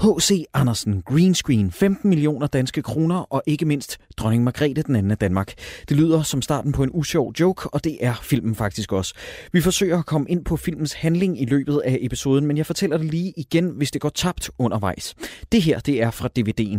H.C. Andersen, green screen, 15 millioner danske kroner og ikke mindst dronning Margrethe den anden af Danmark. Det lyder som starten på en usjov joke, og det er filmen faktisk også. Vi forsøger at komme ind på filmens handling i løbet af episoden, men jeg fortæller det lige igen, hvis det går tabt undervejs. Det her, det er fra DVD'en.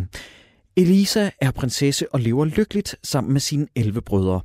Elisa er prinsesse og lever lykkeligt sammen med sine 11 brødre.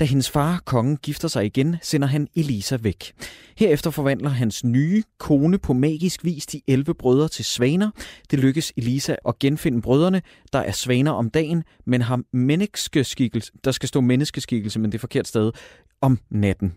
Da hendes far, kongen, gifter sig igen, sender han Elisa væk. Herefter forvandler hans nye kone på magisk vis de 11 brødre til svaner. Det lykkes Elisa at genfinde brødrene, der er svaner om dagen, men har menneskeskikkelse, der skal stå menneskeskikkelse, men det er forkert sted, om natten.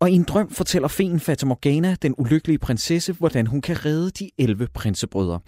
Og i en drøm fortæller feen Fata Morgana, den ulykkelige prinsesse, hvordan hun kan redde de 11 prinsebrødre.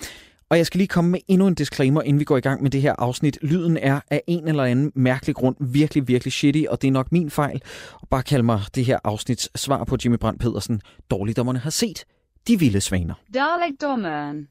Og jeg skal lige komme med endnu en disclaimer, inden vi går i gang med det her afsnit. Lyden er af en eller anden mærkelig grund virkelig, virkelig shitty, og det er nok min fejl. Og bare kald mig det her afsnits svar på Jimmy Brandt Pedersen. Dårligdommerne har set De Vilde Svaner. Dalekdommeren.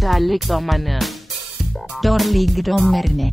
Dalekdommerne. Dårligdommerne.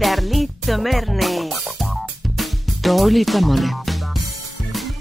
Derlitdommerne. Dårligdommerne.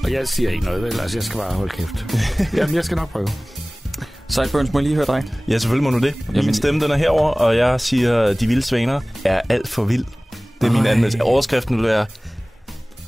Og jeg siger ikke noget, vel? Altså, jeg skal bare holde kæft. Jamen, jeg skal nok prøve. Sideburns, må jeg lige høre dig? Ja, selvfølgelig må du det. Min Jamen- stemme den er herover, og jeg siger, de vilde svaner er alt for vild. Det er min anmeldelse. Overskriften vil være,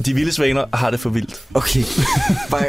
de vilde svaner har det for vildt. Okay. Bare,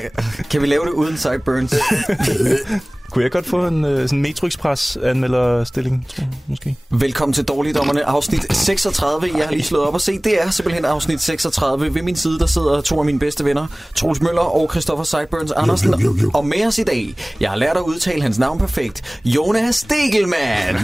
kan vi lave det uden Sideburns? Kunne jeg godt få en uh, sådan Metro Express anmelderstilling, tror jeg, måske? Velkommen til Dårligdommerne, afsnit 36. Jeg har lige slået op og set. Det er simpelthen afsnit 36. Ved min side, der sidder to af mine bedste venner, Troels Møller og Christoffer Sideburns Andersen. Og med os i dag, jeg har lært at udtale hans navn perfekt, Jonas Stegelmann.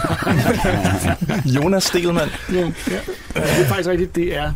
Jonas Stelmann. Ja, ja. Det er faktisk rigtigt, det er...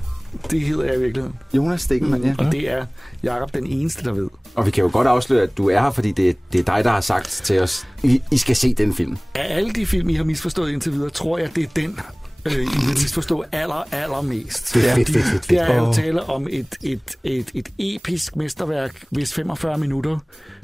Det hedder jeg i virkeligheden. Jonas Stikkelmann, ja. Og det er Jakob den eneste, der ved. Og vi kan jo godt afsløre, at du er her, fordi det, det er dig, der har sagt til os, I, I skal se den film. Af alle de film, I har misforstået indtil videre, tror jeg, det er den, øh, I vil misforstå aller, allermest. Det er fedt, fedt, fedt, Det fedt. er jo tale om et, et, et, et episk mesterværk, hvis 45 minutter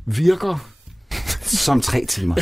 virker. Som tre timer.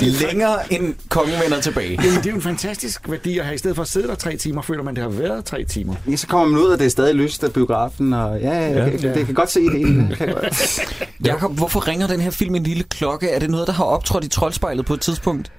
Længere end kongen vender tilbage. Jamen, det er jo en fantastisk værdi at have. I stedet for at sidde der tre timer, føler man, det har været tre timer. Ja, så kommer man ud, og det er stadig lyst af biografen, og ja, ja, ja. Det, det kan godt se det. Det godt. Jakob, hvorfor ringer den her film en lille klokke? Er det noget, der har optrådt i troldspejlet på et tidspunkt?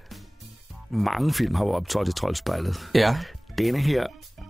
Mange film har jo optrådt i troldspejlet. Ja. Denne her,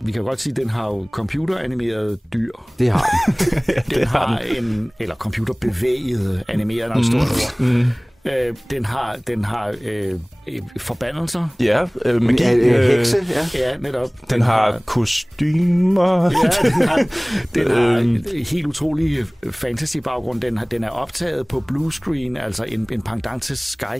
vi kan godt sige, den har jo computeranimeret dyr. Det har den. Den har en, eller computerbevæget animeret, når mm. stort ord. Mm. Øh, den har, den har øh, øh, forbandelser. Ja, øh, magi. Ja, øh, hekse, ja. Ja, netop. Den har kostymer. Ja, den har, den har Øhm. en helt utrolig fantasy-baggrund. Den, har, den er optaget på blue screen, altså en, en pendant til Sky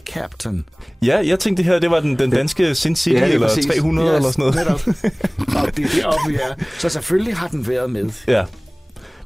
Captain. Ja, jeg tænkte, det her det var den, den danske Sin City, Ja, eller præcis. 300 yes, eller sådan noget. Netop. Og det er deroppe, vi er. Så selvfølgelig har den været med. Ja.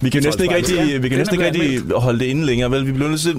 Vi kan næsten ikke rigtig, vi kan næsten ikke rigtig holde det inde længere, vel? Vi bliver nødt til,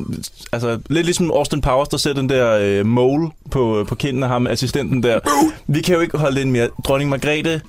altså lidt ligesom Austin Powers, der sætter den der øh, mole på, på kinden af ham, assistenten der. Vi kan jo ikke holde det inde mere. Dronning Margrethe,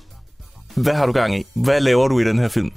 hvad har du gang i? Hvad laver du i den her film?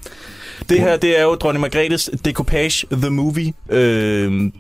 Det her, det er jo Dronning Margrethes Decoupage The Movie. Øh,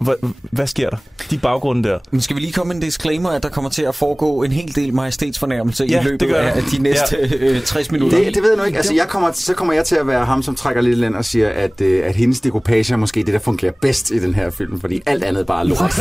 hvad, hvad sker der? De baggrunde der. Men skal vi lige komme med en disclaimer, at der kommer til at foregå en hel del majestætsfornærmelse Ja, i det løbet gør af de næste øh, 60 minutter? Det, det ved jeg nu ikke. Altså, jeg kommer, så kommer jeg til at være ham, som trækker lidt land og siger, at, øh, at hendes dekopage er måske det, der fungerer bedst i den her film, fordi alt andet bare er lort.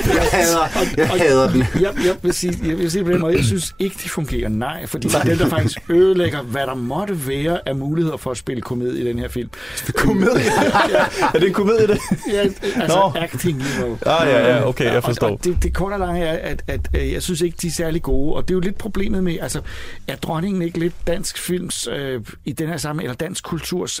jeg hader, jeg hader den. Jeg, jeg, vil sige, jeg vil sige på den måde, jeg synes ikke, de fungerer. Nej, fordi det er dem, der faktisk ødelægger, hvad der måtte være af muligheder for at spille komedie i den her film. Komedie? er det en komedie, det? Ja, altså Nå. acting niveau. Ah, ja, ja, okay, jeg Og, forstår. og det, det korte og lange er, at, at, at jeg synes ikke, de er særlig gode. Og det er jo lidt problemet med, altså, er dronningen ikke lidt dansk films øh, i den her sammen, eller dansk kulturs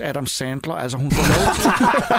Adam Sandler? Altså, hun får lov til,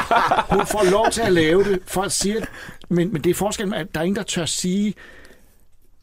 hun får lov til at lave det. Folk siger, men, men det er forskellen, at der er ingen, der tør sige,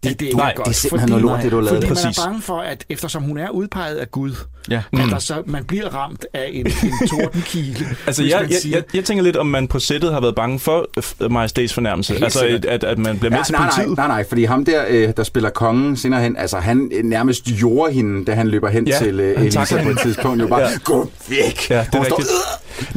det, det er nej, godt. Det er simpelthen noget lort, det du har lavet. Fordi man er bange for, at eftersom hun er udpeget af Gud, Ja. at der så, man bliver ramt af en, en tordenkile. Altså, jeg, jeg, jeg, jeg tænker lidt, om man på sættet har været bange for øh, majestætsfornærmelse. Helt Altså, sikkert. at, at man bliver med Ja, til nej, nej, politiet. nej, nej, fordi ham der, øh, der spiller kongen senere hen, altså han øh, nærmest jorder hende, da han løber hen Ja, til øh, Elisa på et tidspunkt. Jo bare, Ja. gå væk! Ja, det er rigtigt.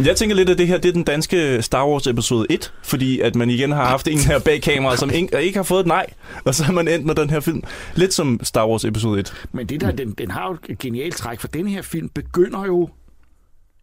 Jeg tænker lidt, at det her det er den danske Star Wars episode 1, fordi at man igen har haft en her bag kamera, som ikke, ikke har fået et nej, og så har man endt med den her film. Lidt som Star Wars episode 1. Men det der, den, den har jo et genialt træk, for den her film begynder jo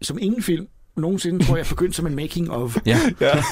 som ingen film nogensinde, tror jeg, begyndte som en making of. Ja. Ja.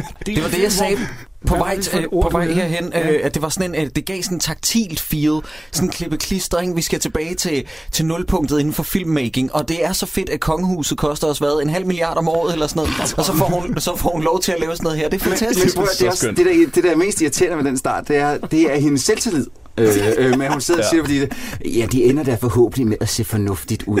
Det var det, jeg sagde på Hvad vej, øh, ord, på vej herhen, Ja. øh, at det var sådan en, øh, det gav sådan en taktilt feel, sådan en klippe klistring. Vi skal tilbage til, til nulpunktet inden for filmmaking, og det er så fedt, at kongehuset koster os hvad, en halv milliard om året eller sådan noget, og så får hun, så får hun lov til at lave sådan noget her. Det er Men, men fantastisk. prøv, at- det, er Så også, det, der, det der er mest irriterende med den start, det er, det er hendes selvtillid. Øh, øh, men hun sidder og Ja. siger, fordi det, ja, de ender der forhåbentlig med at se fornuftigt ud.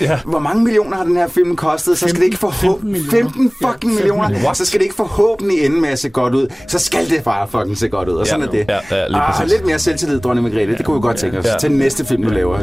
Ja. Hvor mange millioner har den her film kostet? Så skal det ikke 15 forhåbentlig... millioner. 15 Ja, fucking 15 millioner. millioner. Så skal det ikke forhåbentlig ende med at se godt ud. Så skal det bare fucking se godt ud. Og sådan Ja, er det. ja, ja, lige ah, præcis. lidt mere selvtillid, dronning Margrethe. Det kunne vi godt tænke os. Ja. Til den næste film, du laver.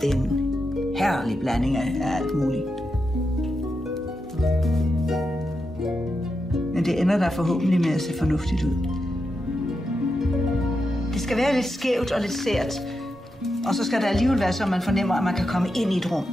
Det er en herlig blanding af, af alt muligt. Men det ender der forhåbentlig med at se fornuftigt ud. Det skal være lidt skævt og lidt sært. Og så skal der alligevel være så, man fornemmer, at man kan komme ind i et rum.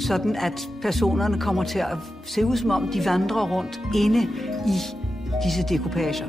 Sådan at personerne kommer til at se ud, som om de vandrer rundt inde i disse dekopager.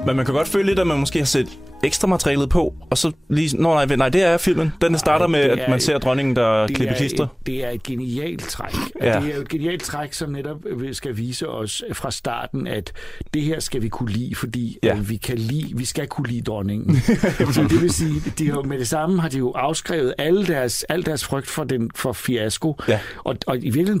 Men man kan godt føle lidt, at man måske har set ekstra materialet på, og så lige... Nå nej, nej, det er filmen. Den starter med, at man ser dronningen, der klipper er, klister. et, det er et genialt træk. Ja. Det er et genialt træk, som netop øh, skal vise os fra starten, at det her skal vi kunne lide, fordi Ja. ja. vi kan lide, vi skal kunne lide dronningen. Så det vil sige, de har, med det samme har de jo afskrevet alle deres, al deres frygt for, den, for fiasko. Ja. Og, og i virkeligheden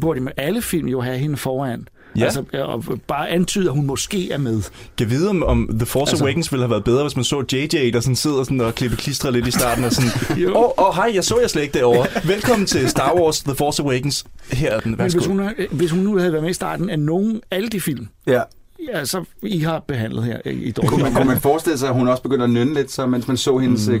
burde de med alle film jo have hende foran. Ja. Altså, og bare antyde, at hun måske er med. Jeg ved, om, om The Force Altså- Awakens ville have været bedre, hvis man så JJ, der sådan sidder sådan og klipper klistre lidt i starten og sådan, åh, oh, oh, hej, jeg så jer slet ikke derovre. Velkommen til Star Wars The Force Awakens. Her er den, Men hvis hun, hvis hun nu havde været med i starten af nogen, alle de film, Ja. Ja, så I har behandlet her i Kunne man, kunne man forestille sig, at hun også begynder at nynne lidt, så, mens man så hendes mm.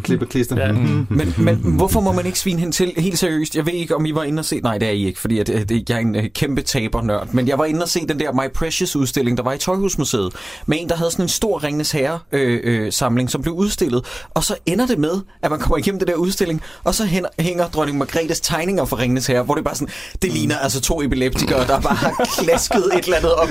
klippe klister? Ja. Mm. Men, men hvorfor må man ikke svine hende til? Helt seriøst, jeg ved ikke, om I var inde og se... Nej, det er I ikke, fordi at, at, jeg er en øh, kæmpe tabernørd. Men jeg var inde og se den der My Precious-udstilling, der var i Tøjhusmuseet, med en, der havde sådan en stor Ringnes Herre-samling, som blev udstillet. Og så ender det med, at man kommer igennem det der udstilling, og så hænger, hænger dronning Margrethes tegninger for Ringnes Herre, hvor det bare sådan, det ligner altså to epileptikere, der bare har klasket et eller andet op.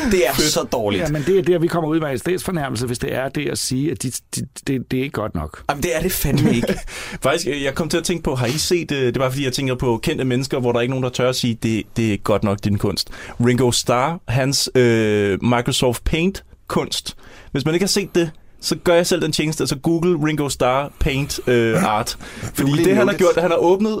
Det er så dårligt. Ja, men det er der, vi kommer ud med en statsfornærmelse, hvis det er det at sige, at de, de, det, det er ikke godt nok. Jamen, det er det fandme ikke. Faktisk, jeg kom til at tænke på, har I set, øh, det var fordi, jeg tænker på kendte mennesker, hvor der er ikke nogen, der tør at sige, det, det er ikke godt nok din kunst. Ringo Starr, hans øh, Microsoft Paint kunst. Hvis man ikke har set det, så gør jeg selv den tjeneste, altså Google Ringo Starr Paint øh, Art. Fordi det han har gjort, han har åbnet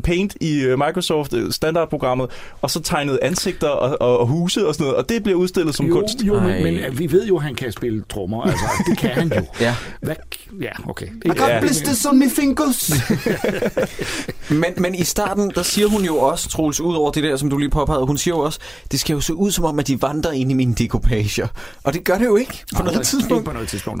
Paint i øh, Microsoft øh, standardprogrammet, og så tegnet ansigter og, og, og huse og sådan noget, og det bliver udstillet som jo, kunst. jo men, men at vi ved jo, at han kan spille trommer. Altså, det kan han jo. Ja. Hvad, ja, okay. I got Ja. blisters on my fingers. Men, men i starten, der siger hun jo også, Troels, ud over det der, som du lige påpegede, hun siger jo også, det skal jo se ud som om, at de vandrer ind i mine dekopager. Og det gør det jo ikke på Nej, noget ikke tidspunkt. på noget tidspunkt,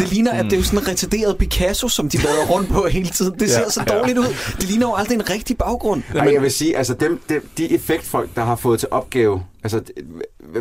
Det ligner, at det er jo sådan en retarderet Picasso, som de vader rundt på hele tiden. Det ser Ja. så dårligt ud. Det ligner jo aldrig en rigtig baggrund. Ej, jeg vil sige, altså dem, dem, de effektfolk, der har fået til opgave, altså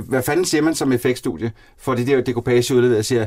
hvad fanden siger man som effektstudie, for det der dekopage udledet og siger,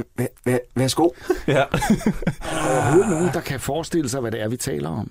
"Hva- hva- værsgo. Ja. overhovedet nogen, der kan forestille sig, hvad det er, vi taler om.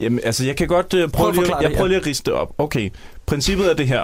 Jamen, altså, jeg kan godt uh, Prøv prøve, at lige, jeg det, prøver ja. lige at riste det op. Okay, princippet er det her.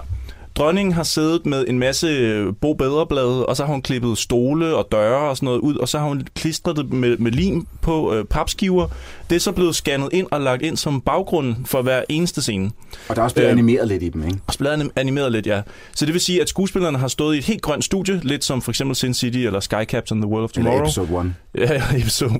Dronningen har siddet med en masse øh, Bo Bedreblade, og så har hun klippet stole og døre og sådan noget ud, og så har hun klistret det med, med lim på øh, papskiver. Det er så blevet scannet ind og lagt ind som baggrund for hver eneste scene. Og der er også blevet Øh, animeret lidt i dem, ikke? Og så blevet anim- animeret lidt, ja. Så det vil sige, at skuespillerne har stået i et helt grønt studie, lidt som for eksempel Sin City eller Sky Captain The World of Eller Tomorrow. episode 1. Ja, ja, episode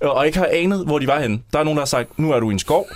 1. Og ikke har anet, hvor de var henne. Der er nogen, der har sagt, nu er du i en skov.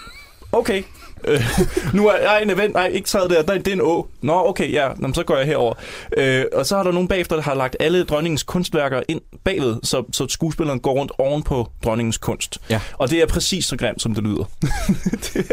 Okay. Øh, nu er jeg en event. Nej, ikke taget der. Nej, det er en å. Nå, okay, ja. Nå, så går jeg herover. Øh, og så har der nogen bagefter, der har lagt alle dronningens kunstværker ind bagved, så, så skuespilleren går rundt oven på dronningens kunst. Ja. Og det er præcis så grimt, som det lyder. det er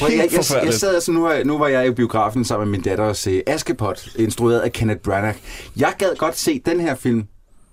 jeg, helt jeg, jeg forfærdeligt. sad altså, nu, var- nu var jeg i biografen sammen med min datter og se Askepot, instrueret af Kenneth Branagh. Jeg gad godt se den her film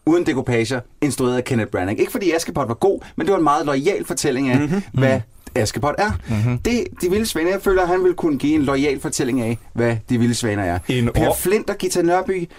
uden dekopager, instrueret af Kenneth Branagh. Ikke fordi Askepot var god, men det var en meget lojal fortælling af, mm-hmm. hvad Askepot er. Mm-hmm. Det, de vilde svaner, jeg føler, at han vil kunne give en lojal fortælling af, hvad de vilde svaner er. En per Flint og Gita Nørby,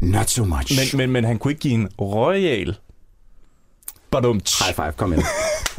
not so much. Men, men, men han kunne ikke give en royal. Badum. High five, kom ind.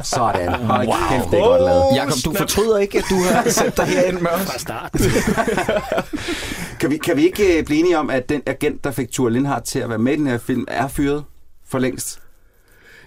Sådan. Hold wow. kæft, det er godt lavet. Jakob, du fortryder ikke, at du har sat dig herind med os? Fra start. Kan vi, kan vi ikke øh, blive enige om, at den agent, der fik Thor Lindhardt til at være med i den her film, er fyret for længst?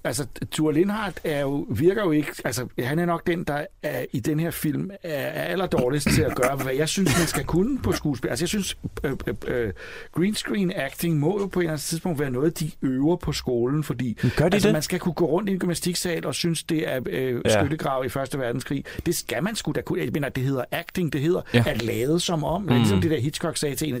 Altså, Thor Lindhardt er jo, virker jo ikke... Altså, han er nok den, der er, i den her film er, er allerdårligst til at gøre, hvad jeg synes, man skal kunne på skuespil. Altså, jeg synes, øh, øh, øh, green screen acting må jo på et eller andet tidspunkt være noget, de øver på skolen, fordi Gør de altså, det? man skal kunne gå rundt i en gymnastiksal og synes, det er øh, Ja. skyttegrav i Første Verdenskrig. Det skal man sgu da kunne. Jeg mener, det hedder acting, det hedder Ja. at lade som om. Mm. Ligesom det der Hitchcock sagde til en af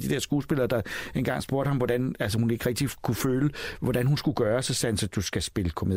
de der skuespillere, der engang spurgte ham, hvordan altså, hun ikke rigtig kunne føle, hvordan hun skulle gøre, så sagde han, at du skal spille komedie.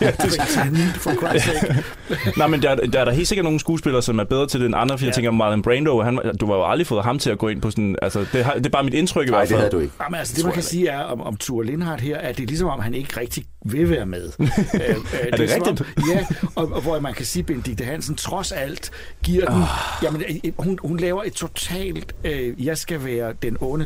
Altså, det for Christ's sake. Nej, men der, der er der helt sikkert nogle skuespillere, som er bedre til det end andre, fordi ja. jeg Ja. tænker, Marlon Brando, han, du var jo aldrig fået ham til at gå ind på sådan... Altså, det, har, det er bare mit indtryk i Nej, hvert det fald. havde du ikke. Jamen, altså, det man kan sige er om, om Thor Lindhardt her, at det er ligesom om, han ikke rigtig vil være med. øh, øh, Er det som rigtigt? Om, ja, og, og, hvor man kan sige, at Benedikte Hansen trods alt giver den... Jamen, øh, hun, hun laver et totalt... Øh, jeg skal være den onde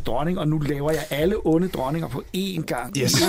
dronning, og nu laver jeg alle onde dronninger på én gang. Yes.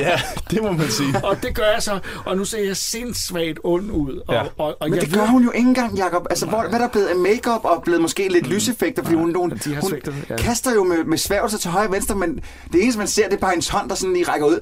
ja, det må man sige. Og det gør jeg så, og nu ser jeg sindssygt ond ud. Og, Ja. og, og Men jeg det gør ved- hun jo ikke engang, Jacob. Altså, hvor, hvad er der blevet af makeup og blevet måske lidt lyseffekter, fordi hun, hun, de har hun svigtet, ja. kaster jo med, med sværgelser til højre og venstre, men det eneste, man ser, det er bare hendes hånd, der sådan lige rækker ud.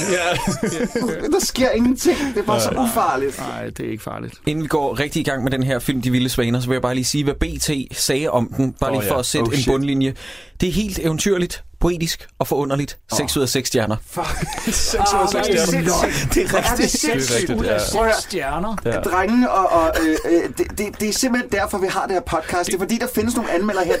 Ja. Der sker ingenting. Det er bare så ufarligt. Nej, det er ikke farligt. Inden vi går rigtig i gang med den her film, De Vilde Svaner, så vil jeg bare lige sige, hvad BT sagde om den. Bare lige for ja. at sætte Oh, en bundlinje. Det er helt eventyrligt, poetisk og forunderligt. 6 ud af 6 stjerner. Fuck. Seks Ah, ud af seks hvor er det stjerner. sindssygt. Det er er rigtigt. Det er sindssygt. rigtigt, Ud af ja. Prøv at høre. seks stjerner. Ja. Drengene, og, og øh, øh, det, det, det er simpelthen derfor, vi har det her podcast. Det er fordi, der findes nogle anmeldere her i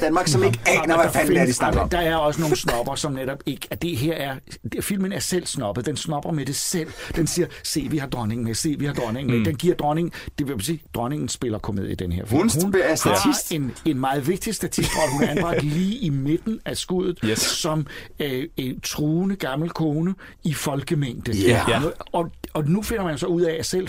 Danmark, som ikke aner, hvad fanden det er, de snakker om. Der er også nogle snopper, som netop ikke... At det her er... Det, filmen er selv snoppet. Den snopper med det selv. Den siger, se, vi har dronningen med. Se, vi har dronningen med. Den giver dronningen... Det vil sige, dronningen spiller komedie i den her film. Hun er har statist. en, en meget vigtig statistrolle. Hun er anbragt lige i midten af skuddet, Yes. som øh, en truende gammel kone i folkemængde. Ja. Ja. Og, og nu finder man så ud af, at selv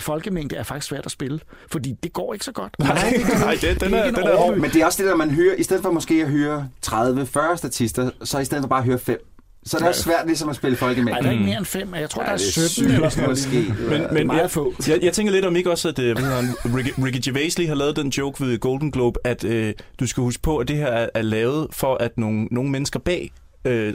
folkemængde er faktisk svært at spille. Fordi det går ikke så godt. Nej, nej, det, den er, den er hård. Men det er også det der, man hører, i stedet for måske at høre 30-40 statister, så i stedet for bare at høre 5. Så det er også svært ligesom at spille folk Ej, imellem. der er ikke mere end fem. Jeg tror, Ja, der er det er 17 sygt, eller sådan noget. Men, men meget jeg, få. jeg, jeg tænker lidt om ikke også, at øh, hvad hedder han, Ricky, Ricky Gervais lige har lavet den joke ved Golden Globe, at øh, du skal huske på, at det her er, er lavet for, at nogle, nogle mennesker bag øh,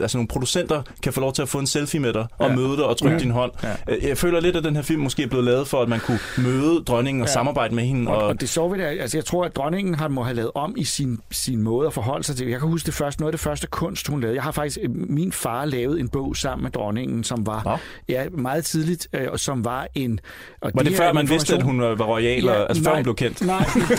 altså nogle producenter kan få lov til at få en selfie med dig og Ja. møde dig og trykke Ja. din hånd. Ja. Øh, Jeg føler lidt, at den her film måske er blevet lavet for, at man kunne møde dronningen og Ja. samarbejde med hende. Og, Og, og det så vi der, altså jeg tror, at dronningen har, må have lavet om i sin, sin måde at forholde sig til. Jeg kan huske det første, noget af det første kunst, hun lavede. Jeg har faktisk, øh, min far lavet en bog sammen med dronningen, som var Nå. ja, meget tidligt, øh, og som var en... Og var det her før, man vidste, at hun var royal, ja, altså før hun blev kendt? Nej, det, det,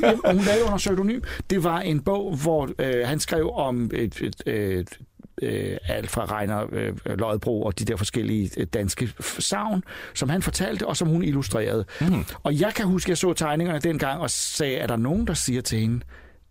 det, hun lavede under pseudonym. Det var en bog, hvor øh, han skrev om et, et, et, øh, alt fra Reiner øh, Løjbro og de der forskellige øh, danske savn, som han fortalte, og som hun illustrerede. Mm. Og jeg kan huske, at jeg så tegningerne dengang og sagde, er der nogen, der siger til hende,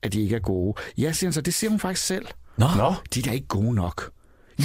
at de ikke er gode? Ja, siger han så. Det siger hun faktisk selv. Nå, Nå, De er da ikke gode nok.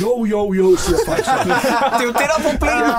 Jo, jo, jo, siger folk så. det er jo det, der er problemet.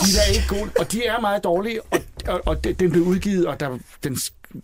De er da ikke gode, og de er meget dårlige, og, og, og den blev udgivet, og der, den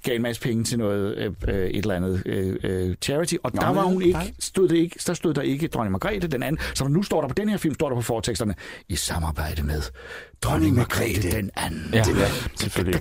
gav en masse penge til noget, øh, øh, et eller andet øh, øh, charity, og der var hun ikke, stod det ikke, der stod der ikke dronning Margrethe, den anden, så nu står der på den her film, står der på forteksterne, i samarbejde med dronning Margrethe den anden. Ja. selvfølgelig.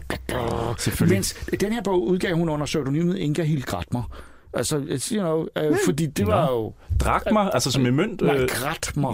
Selvfølgelig. Mens den her bog udgav hun under pseudonymet Inga Hild Gratmer. Altså, you know, øh, fordi det var jo... Drakmer, altså som i mønt? Nej, øh, Gratmer.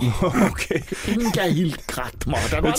Okay. Inga Hild Gratmer. Der var,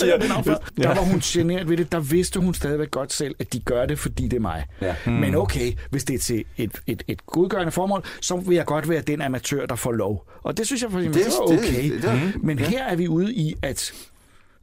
der, der var hun generet ved det. Der vidste hun stadigvæk godt selv, at de gør det, fordi det er mig. Ja. Mm. Men okay, hvis det er til et, et, et godgørende formål, så vil jeg godt være den amatør, der får lov. Og det synes jeg faktisk, det, Det- var det- okay. det- Men her er vi ude i, at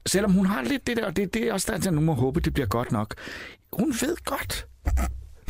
selvom hun har lidt det der, og det, det er også der, at jeg nu må håbe, det bliver godt nok. Hun ved godt,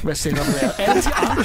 hvad setup er. Alle de andre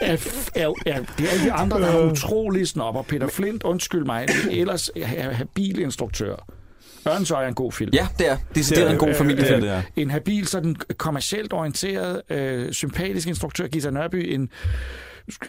er, er, er, det er alle de andre, der er utrolige snopper. Peter Flint, undskyld mig, ellers er habil instruktør. Ørnsøj er en god film. Ja, det er. Det, det er en god familiefilm. Det er det, En habil, sådan kommercielt orienteret, øh, sympatisk instruktør, Gita Nørby, en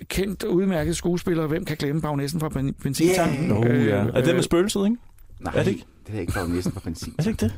kendt, udmærket skuespiller. Hvem kan glemme Bagnæssen fra ben- benzintanken? Yeah. Oh, ja. Er det med spøgelset, ikke? Nej, Er det ikke? Det er ikke for næsten på benzin. Er det ikke det?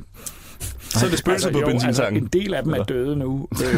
Så er det spøgelset på jo, altså, benzintanken. en del af dem er døde nu. Øh,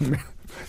Nå,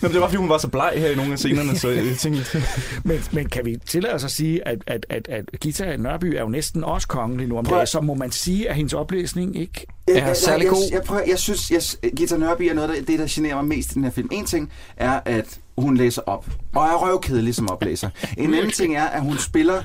men det var, fordi hun var så bleg her i nogle af scenerne, så jeg tænkte... Men, men kan vi tillade os at sige, at, at, at, at Gita Nørby er jo næsten også kongelig nu om Prøv- dagen, så må man sige, at hendes oplæsning ikke... Er særlig jeg, jeg, god. Jeg, prøver, jeg synes, jeg, Gita Nørby er noget af det, der generer mig mest i den her film. En ting er, at hun læser op, og er røvkedelig som oplæser. En anden ting er, at hun spiller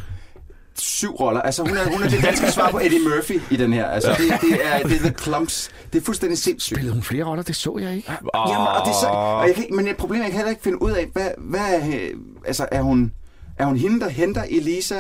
syv roller. Altså, hun er, hun er det danske svar på Eddie Murphy i den her. Altså, det, det, er, det er The Clumps. Det er fuldstændig sindssygt. Spillede hun flere roller? Det så jeg ikke. Jamen, og det er så, og jeg kan, men et problem, jeg kan heller ikke finde ud af, hvad, hvad er, øh, altså, er hun, er hun hende, der henter Elisa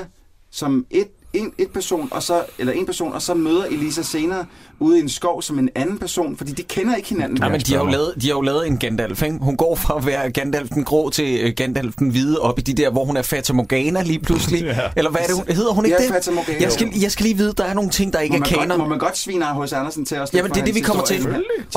som et, en, et person, og så, eller en person, og så møder Elisa senere ude i en skov som en anden person, fordi de kender ikke hinanden. Nej, men de har, jo lavet, de har jo lavet en Gandalf, ikke? Hun går fra at være Gandalf den grå til øh, Gandalf den hvide op i de der, hvor hun er Fata Morgana lige pludselig. ja. Eller hvad er det, hun, hedder hun ikke Ja, det? Fata Morgana. Jeg skal, jeg skal lige vide, der er nogle ting, der ikke må er man, kanon. godt, må man godt svine hos Andersen til os? Jamen, det er det, vi kommer til.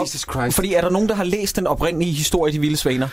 Jesus Christ. Fordi er der nogen, der har læst den oprindelige historie, De Vilde Svaner?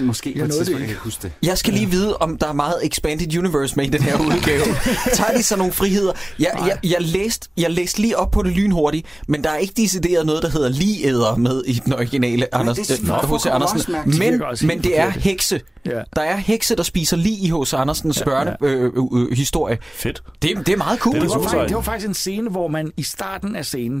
Måske på et tidspunkt, jeg huske det. Jeg skal lige vide, om der er meget Expanded Universe med i den her udgave. Tager de så nogle friheder? Jeg, jeg, jeg, læste, jeg læste lige op på det lynhurtigt, men der er ikke decideret noget, der hedder ligeæder med i den originale Anders, det øh, H.C. Andersen. Men, men det er hekse. Ja. Der er hekse, der spiser lige i H.C. Andersens børnehistorie. Øh, øh, historie. Fedt. det, det er meget cool. Det Det var, faktisk, det var faktisk en scene, hvor man i starten af scenen,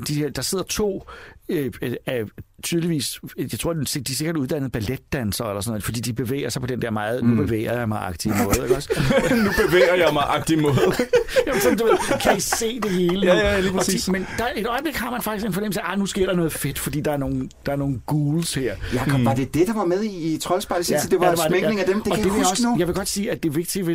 de her, der sidder to, øh, øh, øh, tydeligvis, jeg tror, de er sikkert uddannede balletdansere eller sådan noget, fordi de bevæger sig på den der meget, mm. nu bevæger jeg mig aktive måde, ikke også? nu bevæger jeg mig agtig måde. Jamen, sådan, du ved, kan I se det hele? Ja, nu? ja, lige præcis. de- Men der, et øjeblik har man faktisk en fornemmelse af, at nu sker der noget fedt, fordi der er nogle, der er nogle ghouls her. Jakob, var det det, der var med i, i Troldspejlet? Ja, det var, ja, ja, smækning af dem, det og kan det jeg huske også, nu. Jeg vil godt sige, at det vigtige ved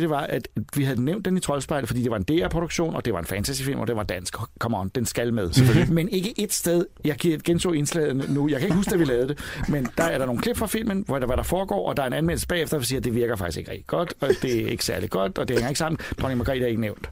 det var, at vi havde nævnt den i Troldspejlet, fordi det var en DR-produktion, og det var en fantasyfilm, og det var dansk. Come on, den skal med. Men ikke et sted, jeg genså indslaget nu, jeg kan ikke huske, at vi lavede det, men der er der nogle klip fra filmen, hvor der, hvad der foregår, og der er en anmeldelse bagefter, der siger, at det virker faktisk ikke rigtig godt, og det er ikke særlig godt, og det hænger ikke sammen. Dronning Margrethe er ikke nævnt.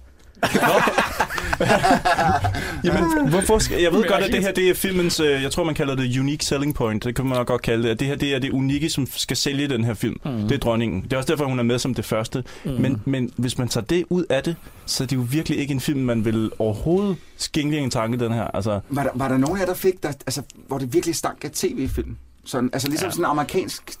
Jamen, hvorfor skal... Jeg ved Men godt, at det her det er filmens... øh, Jeg tror, man kalder det unique selling point. Det kan man godt kalde det. At det her det er det unikke, som skal sælge den her film. Mm. Det er dronningen. Det er også derfor, hun er med som det første. Mm. Men, men hvis man tager det ud af det, så er det jo virkelig ikke en film, man vil overhovedet skænke en tanke, den her. Altså, Var der, var der nogen af jer, der fik, der, altså, hvor det virkelig stank af tv-film? Sådan, altså ligesom ja. sådan en amerikansk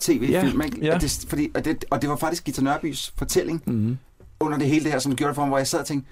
tv-film, Ja, ikke? ja. Det, fordi, og, det, og det var faktisk Gita Nørbys fortælling mm. under det hele det her, som gjorde det for mig, hvor jeg sad og tænkte,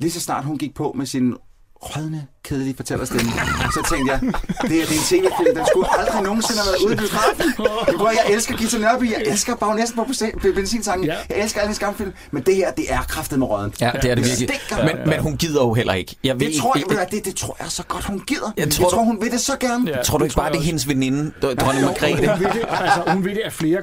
lige så snart hun gik på med sin rødne, kedelige fortællerstemme, så tænkte jeg, det er, det er en tv-film, den skulle aldrig nogensinde have været ude i biografen. Jeg, tror, jeg elsker Gita Nørby, jeg elsker Bagnæsten på bens- benzintanken, Ja. jeg elsker alle hendes gamle film, men det her, det er kraftet med røden. Ja, det er det virkelig. Men, men hun gider jo heller ikke. Jeg ved Det tror jeg, ikke, det, det tror jeg så godt, hun gider. Jeg tror, jeg tror hun vil det så gerne. Ja. Tror du ikke tror bare, det er hendes veninde, dr- dronning Margrethe? Hun vil, det, altså, hun vil det af flere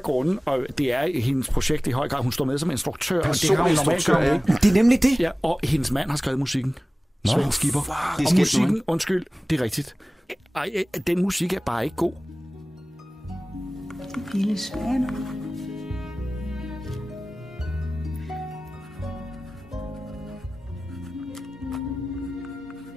grunde, og det er hendes projekt i høj grad. Hun står med som instruktør, og det har hun normalt ja. ikke. Det er nemlig det. Ja, og hendes mand har skrevet musikken. Svend Skipper. Det er Og nu, musikken, ikke? undskyld, det er rigtigt. Ej, den musik er bare ikke god. Vilde svaner.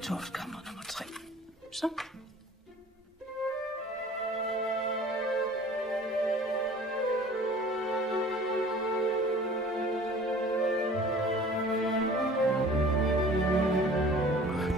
Toftkammer nummer tre. Så.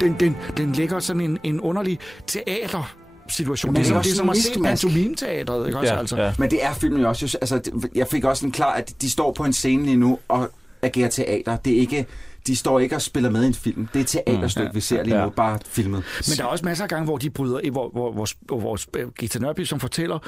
Den, den, den lægger sådan en, en underlig teater situation. Det er, det er som, det er som at se miskmask. pantomime-teatret, ikke også? ja, altså? ja. Men det er filmen jo også. Altså, jeg fik også en klar, at de står på en scene lige nu og agerer teater. Det er ikke, de står ikke og spiller med i en film. Det er et teaterstykke, vi ser lige nu, Ja. bare filmet. Men der er også masser af gange, hvor de bryder, hvor, hvor, hvor, hvor, hvor Gita Nørby, som fortæller,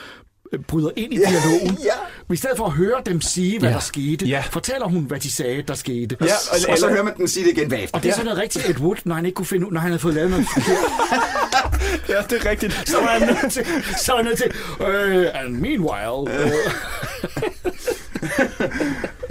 bryder ind i dialogen. Ja. I stedet for at høre dem sige, hvad Ja. der skete, Ja. fortæller hun, hvad de sagde, der skete. Ja, Og, og så hører man den sige det igen bagefter. Og det er sådan noget rigtigt Ed Wood, når han ikke kunne finde ud, når han havde fået lavet noget ja, det er rigtigt. så var han nødt til, så var han nødt til, øh, and meanwhile, øh,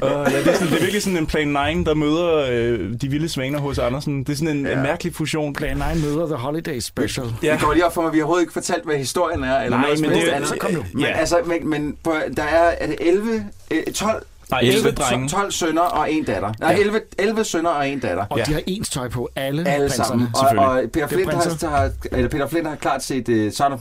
Uh, ja, det, er sådan, det er virkelig sådan en Plan 9, der møder øh, de vilde svaner hos Andersen. Det er sådan en, ja. en mærkelig fusion. Plan 9 møder The Holiday Special. Ja. Det går lige op for mig, vi har overhovedet ikke fortalt, hvad historien er. Eller Nej, noget men det- andet. så kom nu. Men, Ja. altså, men, men på, der er, er det 11, øh, 12, Nej, 11 drenge. 12 sønner og en datter. Nej, Ja. 11, 11 sønner og en datter. Og Ja. de har ens tøj på, alle, Alle prinserne. sammen. Og, og Peter, er Flint har, har, eller Peter Flint har klart set uh, Sound of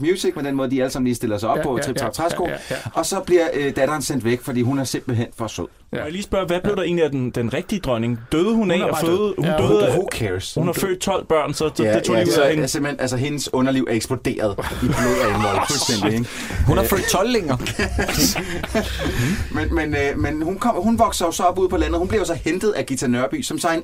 Music, med den måde, de alle sammen lige stiller sig op Ja, på ja, Trip ja, Træsko. ja, ja, ja. Og så bliver uh, datteren sendt væk, fordi hun er simpelthen for sød. Må jeg lige spørge, hvad blev der egentlig af den, den rigtige dronning? Døde hun, Hun af at føde? Hun Ja, døde af, Who cares? hun har født 12 børn, så det, Ja, det tog ja, lige ud så af er hende. simpelthen, altså hendes underliv er eksploderet i blod og indvold, fuldstændig, ikke? Hun har født 12 længere. Men, men, øh, men hun, kom, hun vokser jo så op ude på landet. Hun bliver jo så hentet af Gita Nørby, som så er en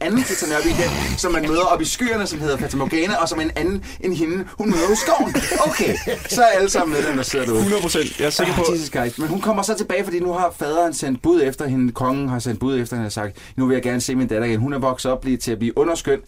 anden Gita Nørby, igen, som man møder op i skyerne, som hedder Fata Morgana, og som en anden end hende, hun møder i skoven. Okay, så er alle sammen med dem, der sidder derude. 100 procent. Jeg er sikker på, Ah, Jesus Christ. Men hun kommer så tilbage, fordi nu har faderen sendt bud efter hende. Kongen har sendt bud efter hende og sagt, nu vil jeg gerne se min datter igen. Hun er vokset op lige til at blive underskøn.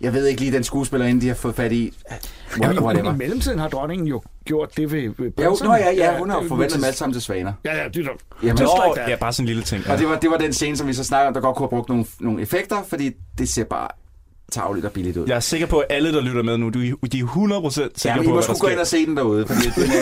Jeg ved ikke lige den skuespillerinde, de har fået fat i. Ja, men, Whatever. I mellemtiden har dronningen jo gjort det ved, ved Jo, prinserne. nå ja, ja, hun har det- forventet dem alle sammen til svaner. Ja, ja, det er Jamen, Nå, ja, bare sådan en lille ting. Ja. Og det var, det var den scene, som vi så snakker om, der godt kunne have brugt nogle, nogle effekter, fordi det ser bare tavligt og billigt ud. Jeg er sikker på, at alle, der lytter med nu, de, de er 100 procent sikre Ja, men I på, må der gå ind og se den derude, fordi den, øh, den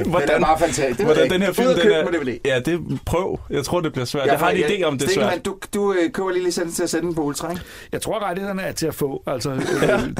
er Hvordan- bare fantastisk. Det jeg Hvordan ikke. den her film, den er... på DVD. Ja, det prøv. Jeg tror, det bliver svært. Ja, Jeg har en idé om, det er svært. Du, du øh, køber lige licensen til at sætte den på Ultra, ikke? Jeg tror, rettighederne er til at få. Altså, øh,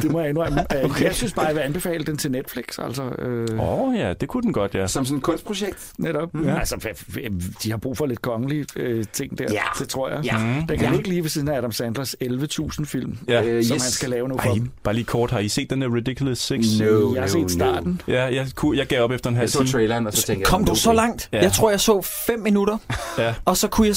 det må jeg indrømme. Okay. Jeg synes bare, jeg vil anbefale den til Netflix. Altså, øh, Åh oh, ja, det kunne den godt, ja. Som sådan et kunstprojekt. netop. Ja. Altså, f- f- de har brug for lidt kongelige øh, ting der. Ja. Det tror jeg. Ja. Mm. Den kan ligge lige ved siden af Adam Sandlers 11.000 film, ja. Øh, som han skal lave nu for Ej, bare lige kort. Har I set den der Ridiculous Six? No, Jeg har no, set no. starten. Ja, jeg, kunne, jeg gav op efter en halv Jeg så time. traileren, og så tænkte jeg... Kom du okay. så langt? Ja. Jeg tror, jeg så 5 minutter, Ja. og så kunne jeg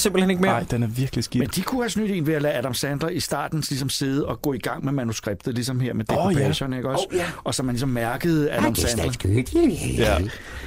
simpelthen ikke mere. Nej, den er virkelig skidt. Men de kunne have snydt en ved at lade Adam Sandler i starten ligesom sidde og gå i gang med manuskriptet, ligesom her med Åh, ja. decoupagerne, ikke også? Åh, ja. Og så man ligesom mærkede Adam Sandler. Ja.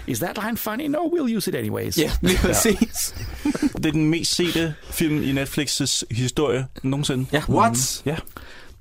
Is that line funny? No, we'll use it anyways. Ja, lige præcis. Det er den mest sete film i Netflix' historie nogensinde. Ja. What? Ja.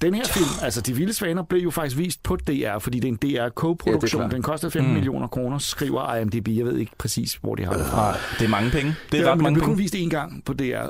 Den her film, altså De Vilde Svaner, blev jo faktisk vist på DR, fordi det er en DR Ja, det co-produktion. er klart. den kostede 15 mm. millioner kroner, skriver IMDb. Jeg ved ikke præcis, hvor de har det fra. Nej, det er mange penge. Det er Ja, ret men den mange blev kun penge. vist én gang på DR.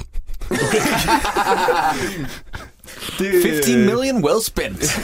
Det, 15 million well spent.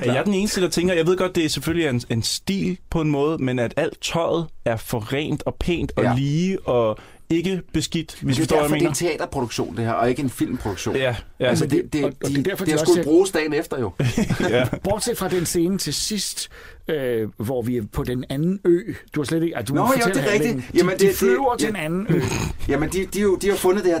Er jeg den eneste, der tænker, jeg ved godt, det er selvfølgelig en, en stil på en måde, men at alt tøjet er for rent og pænt og Ja. ja. lige og ikke beskidt, hvis Det du er forstår, hvad derfor, jeg det er mener. en teaterproduktion, det her, og ikke en filmproduktion. Ja, ja. Altså, det, det- det, og- og det er de, derfor, det de har skulle bruges dagen efter, jo. ja. Bortset fra den scene til sidst, øh, hvor vi er på den anden ø. Du har slet ikke... Altså, du Nå, jo, det er rigtigt. handlingen. Jamen, de, det- de det- flyver til ja. en anden ø. Jamen, de, de, de, de har fundet det her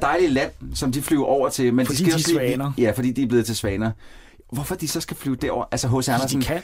dejlige land, som de flyver over til. Men Fordi de, skal de er svaner. Ja, fordi de er blevet til svaner. Hvorfor de så skal flyve derover? Altså, H.C. Andersen, De kan.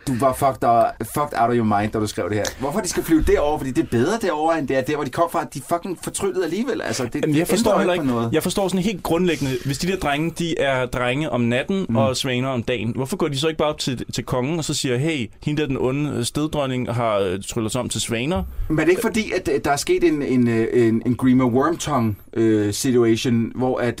Du var fucked, uh, fucked out of your mind, da du skrev det her. Hvorfor de skal flyve derover? Fordi det er bedre derover end det er der, hvor de kom fra. De er fucking fortryllede alligevel. Altså, det, Jamen, jeg forstår ikke på noget. jeg forstår sådan helt grundlæggende, hvis de der drenge, de er drenge om natten mm. og svaner om dagen, hvorfor går de så ikke bare op til, til kongen og så siger, hey, hende der den onde steddronning har øh, tryllet sig om til svaner? Men er det ikke fordi, at øh, der er sket en, en, øh, en, en Grima Wormtongue øh, situation, hvor at,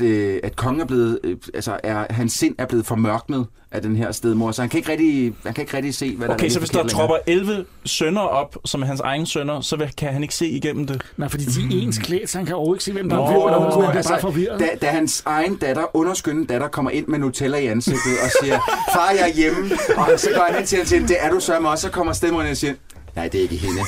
øh, at kongen er blevet, øh, altså er, hans sind er blevet formørknet af den her stedmor, så han kan ikke rigtig, han kan ikke rigtig se, hvad der Okay, er så hvis der længere. tropper 11 sønner op, som er hans egne sønner, så kan han ikke se igennem det. Nej, fordi de er ens klædt, så han kan overhovedet ikke se, hvem der Nå, er er altså, bare forvirret. Da, da hans egen datter, underskønne datter, kommer ind med Nutella i ansigtet og siger, far, jeg er hjemme, og så går han hen til hende og siger, det er du sørme også, så kommer stemmerne og siger, nej, det er ikke hende.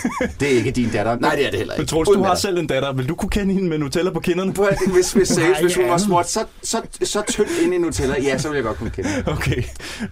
Det er ikke din datter. Nej, det er det heller ikke. Men Troels, du har selv en datter. Vil du kunne kende hende med Nutella på kinderne? Prøv at- Hvis, hvis, seriøst, Nej, hvis hun var smurt så, så, så tyndt ind i Nutella, ja, så ville jeg godt kunne kende hende. Okay,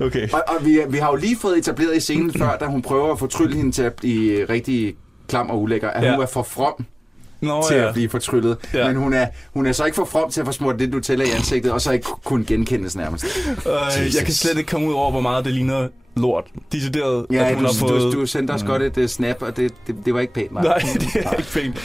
okay. Og, og vi, vi har jo lige fået etableret i scenen før, da hun prøver at fortrylle hende til at blive rigtig klam og ulækker, at Ja. hun er for from Nå, til ja. at blive fortryllet. Ja. Men hun er, hun er så ikke for from til at få smurt lidt Nutella i ansigtet, og så ikke kunne genkendes nærmest. Øh, jeg kan slet ikke komme ud over, hvor meget det ligner lort. Decideret, Ja, at hun du, har fået... du, du sendte os godt et uh, snap, og det, det, det var ikke pænt, Nej, det er ikke pænt.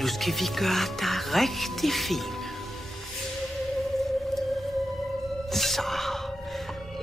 Nu skal vi gøre dig rigtig fin. Så,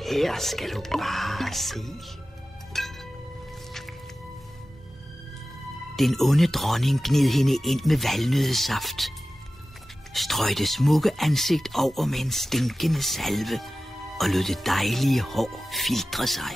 her skal du bare se. Den onde dronning gnid hende ind med valnødsaft. Strøg det smukke ansigt over med en stinkende salve og lod det dejlige hår filtre sig.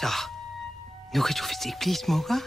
Så, nu kan du vist ikke blive smukkere.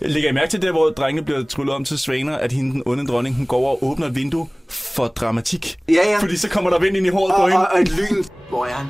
Lægger I mærke til det, hvor drengene bliver tryllet om til svaner, at hende, den onde dronning, hun går over og åbner et vindue for dramatik? Ja, ja. Fordi så kommer der vind ind i håret på Og, hende. og, og et lyn. Hvor er han?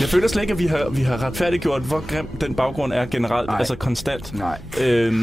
Jeg føler slet ikke, at vi har, vi har retfærdiggjort, hvor grim den baggrund er generelt, Nej. altså konstant. Nej. Øhm,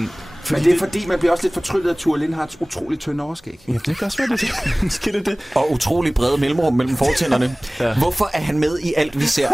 Men det er fordi, man bliver også lidt fortryllet af Ture Lindhards utrolig tynde overskæg. Ja, det kan også være det. Måske det det. Og utrolig brede mellemrum mellem fortænderne. Ja. Hvorfor er han med i alt, vi ser?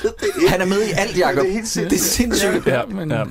Han er med i alt, Jacob. Det er helt sindssygt. Det er sindssygt. Ja, men- ja.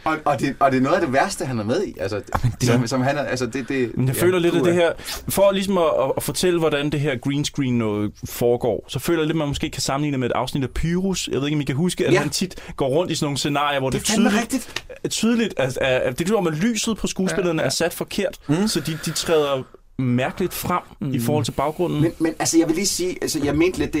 Og, og, det, og det er noget af det værste, han er med i. Altså, det, som, som han er, altså det, det, Men jeg føler lidt, at det her, for ligesom at, at, fortælle, hvordan det her green screen noget foregår, så føler jeg lidt, at man måske kan sammenligne med et afsnit af Pyrus. Jeg ved ikke, om I kan huske, at Ja. han tit går rundt i sådan nogle scenarier, hvor det, Det er tydeligt, rigtigt. tydeligt at, at, at det er som, at lyset på skuespillerne ja, ja. er sat forkert, mm. så de, de træder mærkeligt frem mm. i forhold til baggrunden. Men, men altså, jeg vil lige sige, altså, jeg mente lidt det,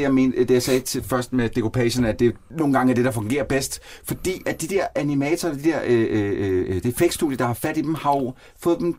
jeg, mente, det, jeg sagde til først med decoupation, at det nogle gange er det, der fungerer bedst. Fordi at de der animatorer, de der øh, øh, øh, det effektstudie, der har fat i dem, har jo fået dem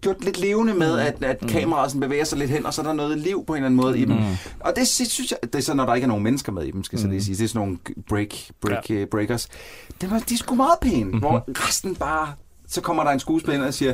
gjort lidt levende med, at, at kameraet sådan bevæger sig lidt hen, og så er der noget liv på en eller anden måde i dem. Og det sy- synes jeg, det er så, når der ikke er nogen mennesker med i dem, skal jeg så lige sige. Det er sådan nogle break, break, ja. breakers. Det var, de er sgu meget pæne, mm-hmm. hvor resten bare, så kommer der en skuespiller ind og siger,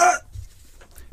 "Øh!"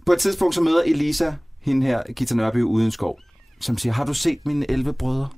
På et tidspunkt så møder Elisa hende her, Gita Nørby, uden skov, som siger, har du set mine 11 brødre?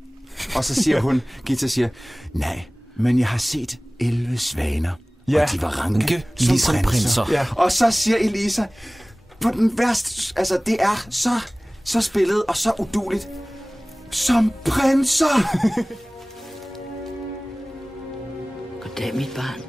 Og så siger hun, Gita siger, nej, men jeg har set 11 svaner. Ja. Og de var ranke, Ranke, ligesom prinser. Ja. Og så siger Elisa, på den værste, altså det er så, så spillet og så uduligt, som prinser. Goddag, mit barn.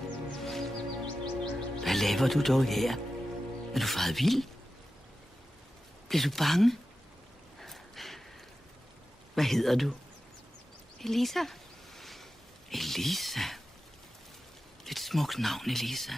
Hvad laver du dog her? Er du faret vild? Bliver du bange? Hvad hedder du? Elisa? Elisa. Et smukt navn, Elisa.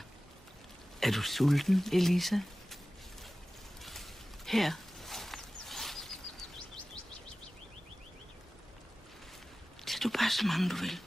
Er du sulten, Elisa? Her. Tag du bare så mange, du vil.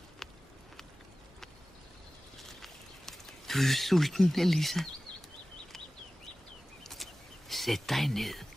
Du er jo sulten, Elisa. Sæt dig ned.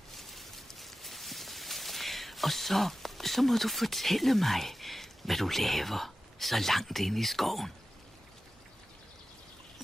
Og så, så må du fortælle mig, hvad du laver så langt inde i skoven.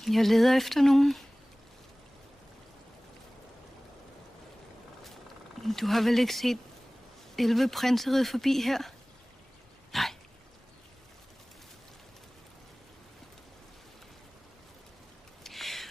Jeg leder efter nogen. Du har vel ikke set 11 prinser ride forbi her? Nej.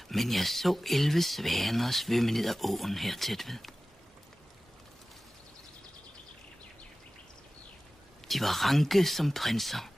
Men jeg så 11 svaner svømme ned ad åen her tæt ved. De var ranke som prinser.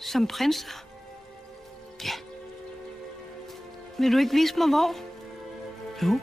Som prinser? Ja. Vil du ikke vise mig hvor? Jo.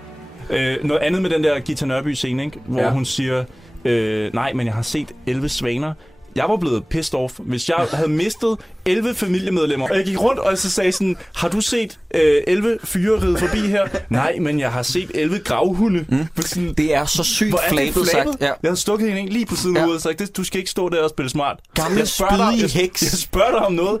Øh, noget andet med den der Gita Nørby-scene, ikke? hvor. Ja. hun siger, øh, nej, men jeg har set 11 svaner. Jeg var blevet pissed off, hvis jeg havde mistet 11 familiemedlemmer. Og jeg gik rundt og så sagde sådan, har du set øh, 11 fyre ride forbi her? Nej, men jeg har set 11 gravhunde. Mm. Sådan, Det er så sygt hvor er flabet sagt. Ja. Jeg havde stukket hende lige på siden Ja. af hovedet og sagt, "Det- du skal ikke stå der og spille smart. Gamle jeg spørger dig, jeg, heks. jeg spørger dig om noget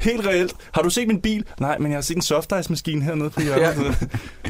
helt reelt. Har du set min bil? Nej, men jeg har set en soft ice maskine hernede på hjørnet.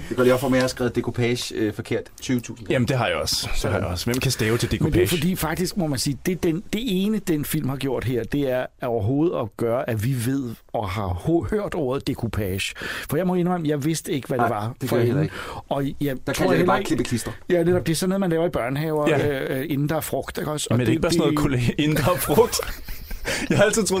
Det går lige op for mig, at jeg har skrevet decoupage øh, forkert 20.000. Jamen, det har jeg også. Det har jeg også. Hvem kan stave til Men det er fordi faktisk, må man sige, det, den, det ene, den film har gjort her, det er overhovedet at gøre, at vi ved og har hørt ordet decoupage. For jeg må indrømme, jeg vidste ikke, hvad Nej, det var det for hende. Og jeg Der tror kan jeg bare ikke- klippe klister. Ja, netop. Det er sådan noget, man laver i børnehaver, Ja. ja. øh, inden der er frugt. Ikke også? Men er det ikke bare sådan noget kollega- indre frugt? Jeg har altid troet,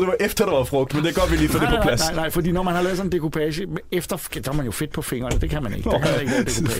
det var efter, der var frugt, men det er godt, vi lige får det Nej, på nej, plads. nej, nej, fordi når man har lavet sådan en decoupage, efter, der er man jo fedt på fingrene, det kan man ikke. Der kan man ikke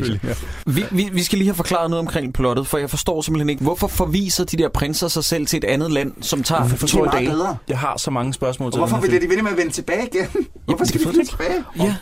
lave ja. Vi, vi, vi skal lige have forklaret noget omkring plottet, for jeg forstår simpelthen ikke, hvorfor forviser de der prinser sig selv til et andet land, som tager Det er to meget dage? bedre. Jeg har så mange spørgsmål til hvorfor vil de vinde med at vende tilbage igen? Hvorfor skal de det vende tilbage? Ja.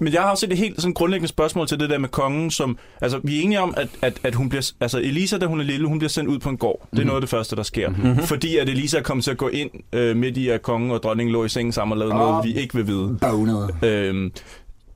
Men jeg har også et helt sådan grundlæggende spørgsmål til det der med kongen, som... Altså, vi er enige om, at, at, at hun bliver... Altså, Elisa, da hun er lille, hun bliver sendt ud på en gård. Det er noget af det første, der sker. Mm-hmm. Fordi at Elisa er kommet til at gå ind øh, midt i, at kongen og dronningen lå i sengen sammen og lavede Åh. noget, vi ikke vil vide. Bonet. Øhm,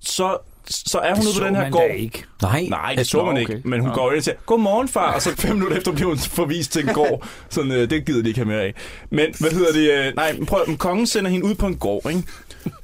så, så er hun Det ude på den her gård. ikke. Nej, Nej, det så man Nå, ikke. okay. Men hun Nå. går ind og siger, godmorgen far, og så fem minutter efter bliver hun forvist til en gård. Sådan, øh, det gider de ikke have mere af. Men hvad hedder det? Øh, nej, men prøv, kongen sender hende ud på en gård, ikke?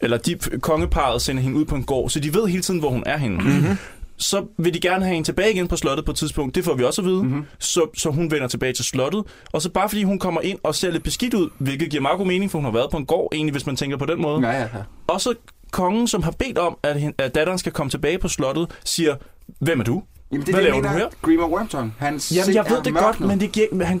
Eller de, kongeparet sender hende ud på en gård, så de ved hele tiden, hvor hun er henne. Mm-hmm. Så vil de gerne have hende tilbage igen på slottet på et tidspunkt. Det får vi også at vide. Mm-hmm. Så, så hun vender tilbage til slottet. Og så bare fordi hun kommer ind og ser lidt beskidt ud, hvilket giver meget god mening, for hun har været på en gård egentlig, hvis man tænker på den måde. Ja, ja, ja. Og så kongen, som har bedt om, at, hen- at datteren skal komme tilbage på slottet, siger, Hvem er du? Jamen, det er Hvad det, laver du her? Grima Wormtongue. Han Jamen, jeg ved det godt, men det giver, han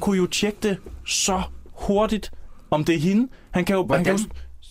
kunne jo tjekke det så hurtigt, om det er hende. Han kan jo, han kan jo,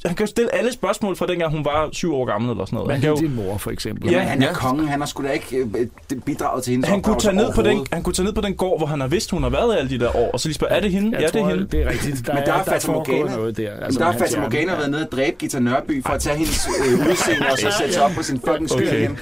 han kan jo stille alle spørgsmål fra dengang hun var syv år gammel eller sådan noget. Hvad er jo, din mor, for eksempel? Ja, han er ja. kongen. Han har sgu da ikke øh, bidraget til hendes han, kunne tage ned på den, han kunne tage ned på den gård, hvor han har vidst, hun har været alle de der år, og så lige spørge, er det hende? Jeg ja, tror, det er hende. det er rigtigt. Der, Men der er der foregået Morgana. noget der. Altså, der har med Fata Morgana været nede og dræbe Gita Nørby for at tage hendes øh, udseende og så sætte sig op på sin fucking skyld Okay. igen.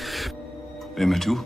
Hvem er du?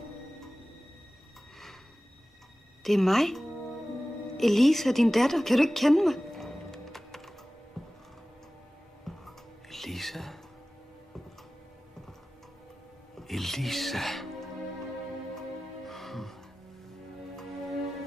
Det er mig. Elisa, din datter. Kan du ikke kende mig? Elisa. Elisa.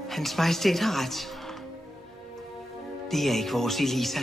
Hans Majestæt har ret. Det er ikke vores Elisa.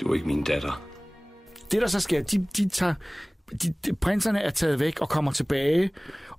Du er ikke min datter. det der så sker, de, de tager, de, de, prinserne er taget væk og kommer tilbage,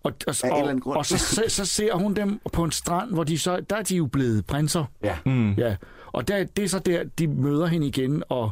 og, og, og, grund. og så, så, så ser hun dem på en strand, hvor de så, der er de jo blevet prinser. Ja. Mm. Ja, og der, det er så der, de møder hende igen, og,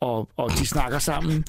og, og de snakker sammen.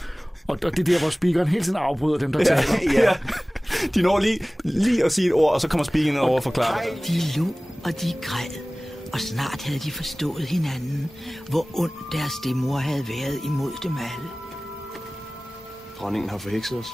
Og, og det er der, hvor speakeren hele tiden afbryder dem, der Ja, taler. ja. De når lige, lige at sige et ord, og så kommer speakeren over og forklarer. De lå, og de græd, og snart havde de forstået hinanden, hvor ond deres stemor havde været imod dem alle. Dronningen har forhekset os.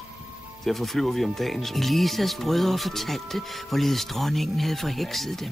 Derfor flyver vi om dagen som... Elisas brødre fortalte, hvorledes dronningen havde forhekset dem.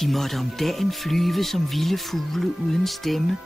De måtte om dagen flyve som vilde fugle uden stemme,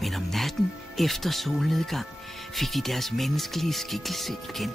men om natten efter solnedgang fik de deres menneskelige skikkelse igen.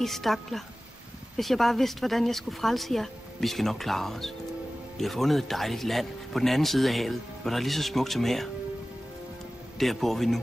I stakler. Hvis jeg bare vidste, hvordan jeg skulle frelse jer. Vi skal nok klare os. Vi har fundet et dejligt land på den anden side af havet, hvor der er lige så smukt som her. Der bor vi nu.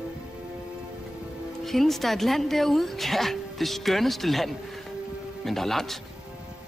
Findes der et land derude? Ja, det skønneste land. Men der er langt.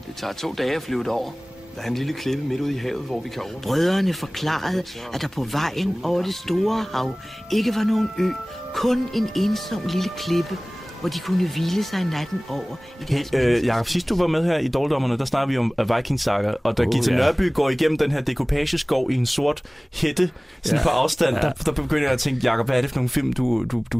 Det tager to dage at flyve det over. Der er en lille klippe midt ude i havet, hvor vi kan over. Brødrene forklarede, at der på vejen over det store hav ikke var nogen ø, kun en ensom lille klippe, hvor de kunne hvile sig natten over i deres Øh, Jakob, sidst du var med her i Dårligdommerne, der snakker vi om Viking Saga, og da Oh, Gita ja. Nørby går igennem den her dekopageskov i en sort hætte, sådan Ja. på afstand, Ja. der, der begynder jeg at tænke, Jakob, hvad er det for nogle film, du, du, du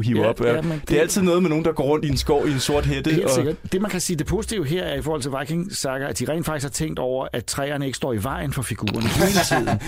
hiver Ja, op? ja, det... det- er altid noget med nogen, der går rundt i en skov i en sort hætte. Helt og... sikkert. Det, man kan sige, det positive her er i forhold til Viking Saga, at de rent faktisk har tænkt over, at træerne ikke står i vejen for figurerne hele tiden.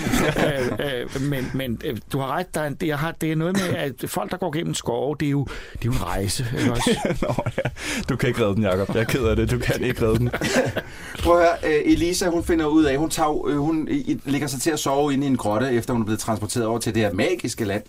øh, øh, men men øh, du har ret, der er, en- det, jeg har, det er noget med, at folk, der går gennem skove, det er jo, det er jo en rejse. Ikke også? Nå, ja. Du kan ikke redde den, Jacob. Jeg er ked af det. Du kan ikke redde den. Prøv at høre, øh, Elisa, hun finder ud af, hun, tager, øh, hun i- ligger sig til at sove inde i en grotte, efter hun er blevet transporteret over til det her magiske land.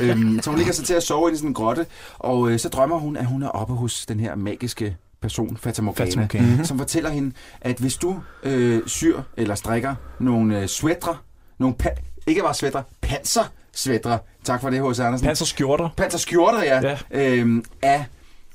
Øhm, så hun ligger sig til at sove inde i sådan en grotte, og øh, så drømmer hun, at hun er oppe hos den her magiske person, Fata Morgana. Mhm. som fortæller hende, at hvis du øh, syr eller strikker nogle øh, sweatre, nogle pa- ikke bare sweatre, panser sweatre, tak for det, H.C. Andersen. Panser skjorter. Panser skjorter, ja. Ja. Øhm, af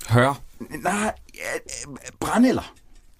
Hør. Nej, ja, øh, brændeller.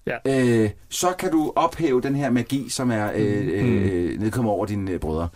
Ja. Øh, så kan du ophæve den her magi, som er øh, Mm. øh, nedkommet over dine øh, brødre.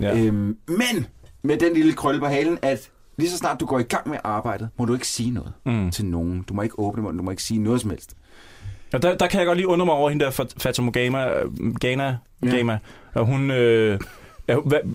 Ja. Øhm, men med den lille krølle på halen, at lige så snart du går i gang med arbejdet, må du ikke sige noget Mm. til nogen. Du må ikke åbne munden, du må ikke sige noget som helst. Og der, der kan jeg godt lige undre mig over hende der Fat- Fatima Gama, Gana, Ja. Gama. Og hun... Øh,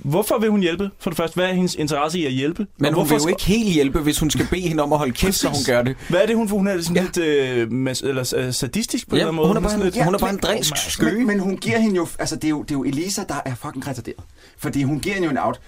hvorfor vil hun hjælpe? For det første, hvad er hendes interesse i at hjælpe? Men hun hvorfor vil jo ikke helt hjælpe, hvis hun skal bede hende om at holde kæft, når hun gør det. Hvad er det, hun Hun er sådan Ja. lidt øh, mas, eller, øh, sadistisk på Ja, en eller anden måde. hun er bare sådan en- lidt, Ja, hun er bare men- en drilsk skøge. Men, men hun giver hende jo... Altså, det er jo, det er jo Elisa, der er fucking retarderet. Fordi hun giver hende jo en out.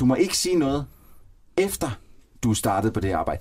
Du må ikke sige noget, efter du startede på det arbejde.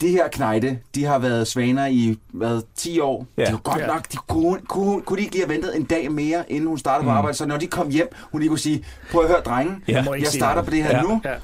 De her knejde, de har været svaner i hvad, 10 år. Ja. Det er jo godt Ja. nok. De kunne, kunne, kunne de ikke lige have ventet en dag mere, inden hun startede på Mm. arbejde? Så når de kom hjem, hun lige kunne sige, prøv at høre, drenge, Ja. ikke jeg sige starter på det her Ja. nu. Ja.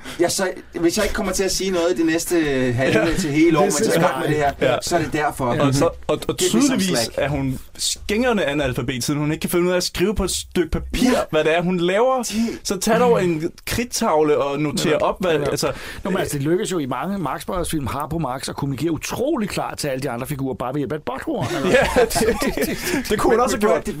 Jeg så, hvis jeg ikke kommer til at sige noget de næste halve til hele år, Det mens jeg i gang med det her, Ja. så er det derfor. Og, så, og, og some tydeligvis er hun skængrende analfabet, siden hun ikke kan finde ud af at skrive på et stykke papir, Ja. hvad det er, hun laver. Så tag dog en kridttavle og noter op, hvad, Ja. altså, Nå, men altså, det lykkes jo i mange Max Brothers film, har på Max, at kommunikere utrolig klart til alle de andre figurer, bare ved hjælp af et botthorn. ja, det, det kunne hun også have men, gjort. Det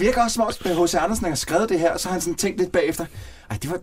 virker også som om, H.C. Andersen har skrevet det her, så har han sådan tænkt lidt bagefter. Ej, det var,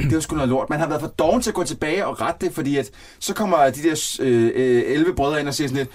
det var sgu noget lort. Man har været for doven til at gå tilbage og rette det, fordi at, så kommer de der øh, øh, 11 brødre ind og siger sådan lidt,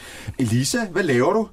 Elisa, hvad laver du?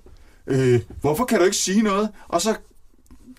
Øh, hvorfor kan du ikke sige noget? Og så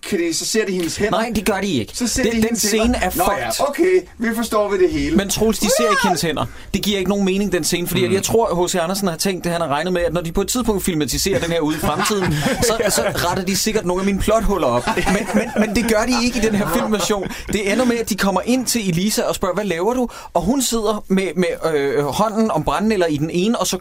kan de, så ser de hendes hænder. Nej, det gør de ikke. Så ser den, de den scene hænder. er Nå fucked. ja, okay, vi forstår ved det hele. Men Troels, de ser ikke hendes hænder. Det giver ikke nogen mening, den scene, fordi mm. jeg tror, at H.C. Andersen har tænkt det, han har regnet med, at når de på et tidspunkt filmatiserer den her ude i fremtiden, så, så retter de sikkert nogle af mine plothuller op. Men, men, men det gør de ikke i den her filmversion. Det ender med, at de kommer ind til Elisa og spørger, hvad laver du? Og hun sidder med, med øh, hånden om brændenælder i den ene, og så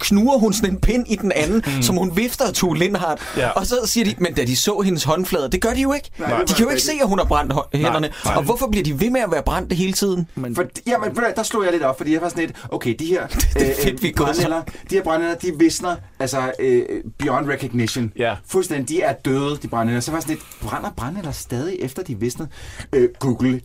knuger hun sådan en pind i den anden, mm. som hun vifter af Tue Lindhardt. Ja. Og så siger de, men da de så hendes håndflader, det gør de jo ikke. Nej. de kan jo ikke se, at hun har brændt hænderne. nej. Og hvorfor bliver de ved med at være brændt hele tiden? For, jamen, der slog jeg lidt op, fordi jeg var sådan lidt, okay, de her, er fedt, vi er gået så. brændnælder, de her brændnælder, de visner, altså øh, beyond recognition. Ja. Fuldstændig, de er døde, de brændnælder. Så var sådan lidt, brænder brændnælder stadig efter de visner? Øh, Google.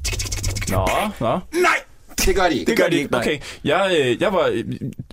Nå, nå. Nej, det gør de ikke. Det gør de ikke. Okay, jeg, øh, jeg var, øh,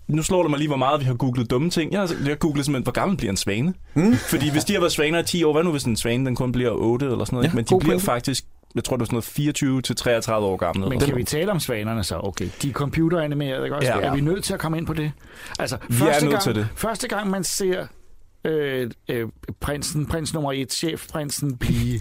nu slår det mig lige, hvor meget vi har googlet dumme ting. Jeg har, jeg har googlet simpelthen, hvor gammel bliver en svane. Mm. Fordi hvis de har været svaner i 10 år, hvad nu hvis en svane den kun bliver 8 eller sådan noget? Ja? Men de bliver pointe. faktisk, jeg tror det var sådan noget 24 til 33 år gamle. Men kan vi tale om svanerne så? Okay, de er computeranimerede, ikke også? Ja. Er vi nødt til at komme ind på det? Altså, Vi er nødt gang, til det. Første gang, man ser øh, øh, prinsen, prins nummer et, chefprinsen, blive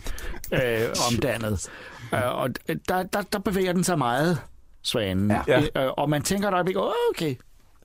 øh, omdannet, øh, og der, der, der bevæger den sig meget, svanen. Ja. Øh, og man tænker et øjeblik, oh, okay,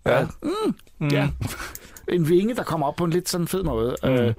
Ja. mm, Mm. ja. En vinge, der kommer op på en lidt sådan fed måde. Mm. Øh,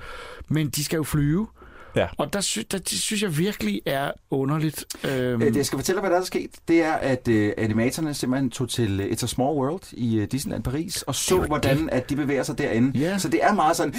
men de skal jo flyve. Ja. Og der, sy- der det synes jeg virkelig er underligt. Øhm, Øh, det jeg skal fortælle dig, hvad der er sket. Det er, at øh, animatorerne simpelthen tog til øh, It's a Small World i øh, Disneyland Paris og så, hvordan at de bevæger sig derinde. Ja. Så det er meget sådan...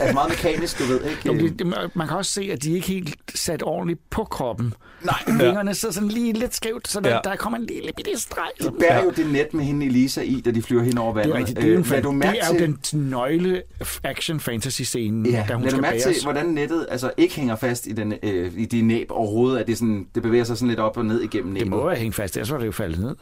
altså meget mekanisk, du ved, ikke? Jo, det, det, man kan også se, at de ikke helt sat ordentligt på kroppen. Nej, Vingerne sidder sådan lige lidt skævt, så der, Ja. der kommer en lille bitte streg. de bærer jo det net med hende Elisa i, da de flyver hen over Det vandet. er rigtigt. Det er, jo, en, Øh, mærke det er jo den nøgle action fantasy scene, Ja, da hun lad skal mærke til, hvordan nettet altså, ikke hænger fast i, den, øh, i de næb overhovedet, at det, sådan, det bevæger sig sådan lidt op og ned igennem Det næbet. må være hængt fast, ellers var det jo faldet ned.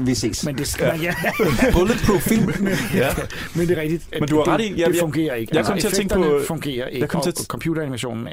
Vi ses. Men det skal ja. Bulletproof film. Ja. Men det er rigtigt. Men du har det, ret i- jeg- det jeg- fungerer ikke. jeg kom til at tænke på- effekterne fungerer ikke, jeg kom til og at- computeranimationen er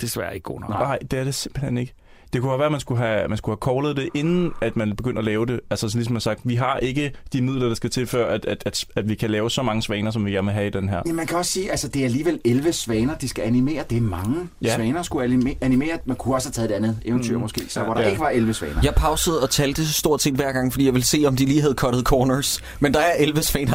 desværre ikke god nok. Nej, det er det simpelthen ikke. Det kunne have været, at man skulle have, man skulle have callet det, inden at man begyndte at lave det. Altså sådan ligesom man har sagt, vi har ikke de midler, der skal til, før at, at, at, at vi kan lave så mange svaner, som vi gerne vil have i den her. Ja, man kan også sige, altså det er alligevel 11 svaner, de skal animere. Det er mange Ja. svaner, skulle anime- animere. Man kunne også have taget et andet eventyr mm. måske, så hvor der Ja. ikke var 11 svaner. Jeg pausede og talte stort set hver gang, fordi jeg ville se, om de lige havde cuttet corners. Men der er 11 svaner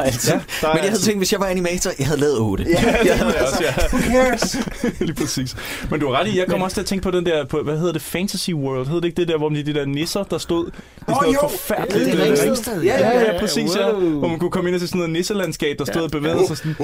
altid. Ja, er Men jeg havde altid- tænkt, hvis jeg var animator, jeg havde lavet 8. Ja, det havde jeg også, ja. Who cares? Lige præcis. Men du har ret i, jeg kommer også til at tænke på den der, på, hvad hedder det, Fantasy World? Hedder det ikke det der, hvor de, de der nisser, der stod i sådan noget jo. forfærdeligt? Det er Ringsted. Ja, Ja, ja, ja, præcis, ja. Hvor man kunne komme ind og se sådan noget nisselandskab, der stod og bevægede sig sådan.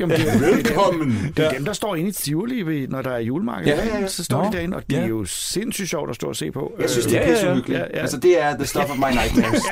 Jamen, det, er, Velkommen. det er Ja. dem, der står inde i Tivoli, ved- når der er julemarked. Ja, ja, ja. Så står Nå, de derinde, og det ja. er jo sindssygt sjovt at stå og se på. Jeg synes, det er Ja, ja, pisse ja. uhyggeligt. Ja, ja. Altså, det er the stuff of my nightmares.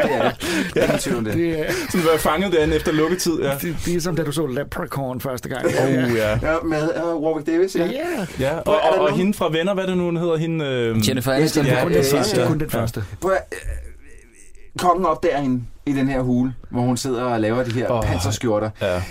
Det er det. Tvivl om det. det er, Sådan være fanget derinde efter lukketid, ja. det, det er som da du så Leprechaun første gang. Oh, ja. Ja, med uh, Warwick Davis, ja. Ja, Ja, og, er og, og nogen- hende fra Venner, hvad er det nu, hun hedder? Hende, øh... Jennifer Aniston. det er Ja, kun ja, den første. Det er kun den første. Prøv øh, kongen opdager hende i den her hule, hvor hun sidder og laver de her oh. panserskjorter. Ja.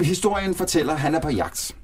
Historien fortæller, at han er på jagt.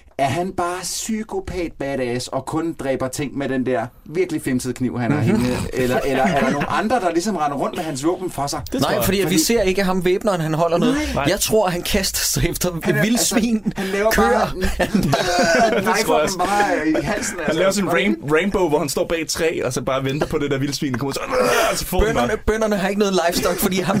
Er han bare psykopat badass og kun dræber ting med den der virkelig femtede kniv, han har hængende? Eller, eller er der nogle andre, der ligesom render rundt med hans våben for sig? Det Nej, fordi, fordi vi ser ikke ham væbneren, han holder noget. Nej. Jeg tror, han kaster sig efter Han er- vildsvin, altså, han laver køer. bare... Han knejfer jeg dem bare i halsen. Altså. Han laver sådan en rain, rainbow, hvor han står bag et træ, og så bare venter på det der vildsvin, der kommer så, og så får Bønderne, bønderne har ikke noget livestock, fordi ham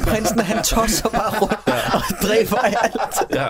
prinsen, han tosser bare rundt og dræber alt. Ja.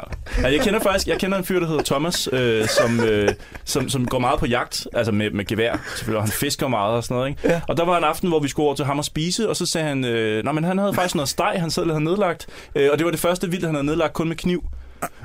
ja. jeg kender faktisk, jeg kender en fyr, der hedder Thomas, øh, som, øh, som, som går meget på jagt, altså med, med gevær, selvfølgelig, og han fisker meget og sådan noget, ikke? Ja. Og der var en aften, hvor vi skulle over til ham og spise, og så sagde han, øh, nej, men han havde faktisk noget steg, han selv havde nedlagt, øh, og det var det første vildt, han havde nedlagt kun med kniv.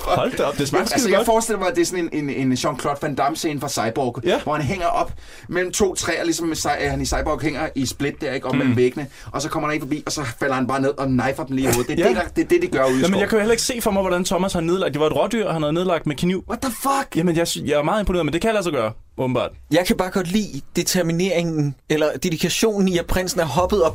Hold da op, det smagte Altså, jeg godt. forestiller mig, at det er sådan en, en, en Jean-Claude Van Damme-scene fra Cyborg, Ja. hvor han hænger op mellem to træer, ligesom med, Cy- han i Cyborg hænger i split der, ikke, op Mm. mellem væggene, og så kommer han ikke forbi, og så falder han bare ned og knifer dem lige i hovedet. Det er, Ja. det, der, det, er det, de gør ude i Jamen, skoven. jeg kan jo heller ikke se for mig, hvordan Thomas har nedlagt. Det var et rådyr, han havde nedlagt med kniv. What the fuck? Jamen, jeg, jeg er meget imponeret, men det kan lade sig gøre, åbenbart. Jeg kan bare godt lide determineringen, eller dedikationen i, at prinsen er hoppet op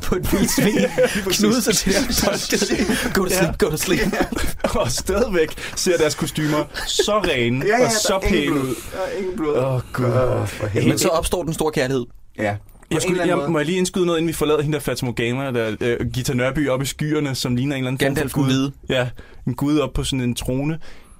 på et vildsvin, knudet sig til det, go to sleep, go to sleep. og stadigvæk ser deres kostymer så rene Ja, ja, og så pæne ud. Der er ingen blod. Åh, gud. for helvede. Men så opstår den store kærlighed. Ja. Jeg, skulle, jeg, må jeg lige indskyde noget, inden vi forlader hende der Fatima der uh, Gita Nørby op i skyerne, som ligner en eller anden form Gandalf for den gud. Ja, en gud op på sådan en trone.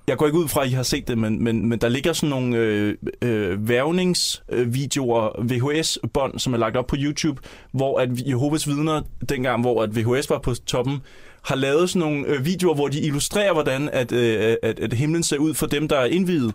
Jeg går ikke ud fra, at I har set det, men, men, men der ligger sådan nogle øh, øh, værvningsvideoer, VHS-bånd, som er lagt op på YouTube, hvor at Jehovas vidner, dengang hvor at VHS var på toppen, har lavet sådan nogle øh, videoer, hvor de illustrerer, hvordan at, øh, at, at himlen ser ud for dem, der er indvidet.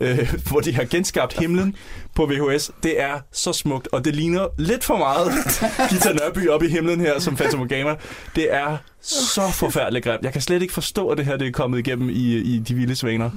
Øh, hvor de har genskabt himlen på VHS. Det er så smukt, og det ligner lidt for meget Gita Nørby op i himlen her, som Fatamorgana. Det er så forfærdeligt grimt. Jeg kan slet ikke forstå, at det her det er kommet igennem i, i De Vilde Svaner.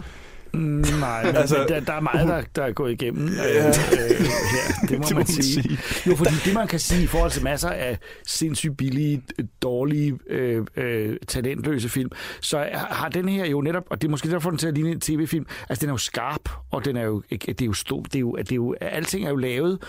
Mm, nej, men, Altså- der, der er meget, der, der er gået igennem øh, Ja. øh, her. Det må, Det må man man sige. sige. Jo, fordi det, man kan sige i forhold til masser af sindssygt billige, dårlige, øh, øh, talentløse film, så har den her jo netop, og det er måske derfor, den til at ligne en tv-film, altså den er jo skarp, og den er jo, det er jo stor, det er jo, det er jo, alting er jo lavet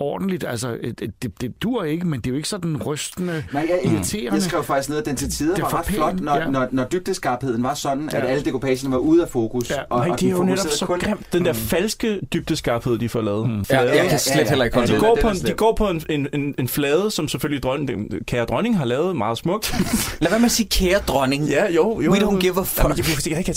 ordentligt, altså det, det, det dur ikke, men det er jo ikke sådan rystende, Nej, jeg, irriterende. jeg skrev faktisk ned, at den til tider Det var ret flot, når, ja. når, når dybdeskarpheden var sådan, at Ja. alle dekopagerne var ude af fokus. Ja. og, Nej, og det er jo netop så kun- grimt. Den der falske dybdeskarphed, de får lavet. Mm. Ja, jeg kan slet heller ikke Ja, holde De det- det. går, på en, de går på en, en, en, en flade, som selvfølgelig dronning, den kære dronning har lavet meget smukt. Lad være med at sige kære dronning. ja, jo, jo. We don't give a fuck. Jamen, jeg, jeg, jeg ikke et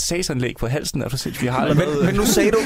sagsanlæg på halsen, er du sindssygt. Vi har Men, men nu sagde du,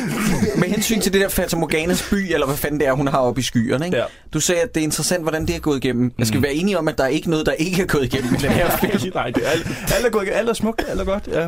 med hensyn til det der Fata Morganas by, eller hvad fanden det er, hun har oppe i skyerne, ikke? Ja. Du sagde, at det er interessant, hvordan det er gået igennem. Jeg skal vi være enige om, at der er ikke noget, der ikke er gået igennem i den her film. Nej, det er alt, alt er, gået, alt er smukt, alt er godt, ja.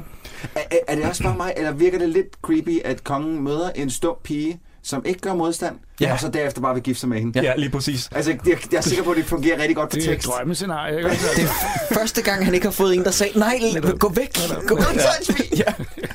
Er, er- det også bare mig, eller virker det lidt creepy, at kongen møder en stum pige, som ikke gør modstand, Ja. og så derefter bare vil gifte sig med hende? Ja, ja lige præcis. Altså, jeg, jeg er sikker på, at det fungerer rigtig godt på det er et tekst. drømmescenarie. Ikke? Det er første gang, han ikke har fået en, der sagde, nej, gå væk, gå væk, ja.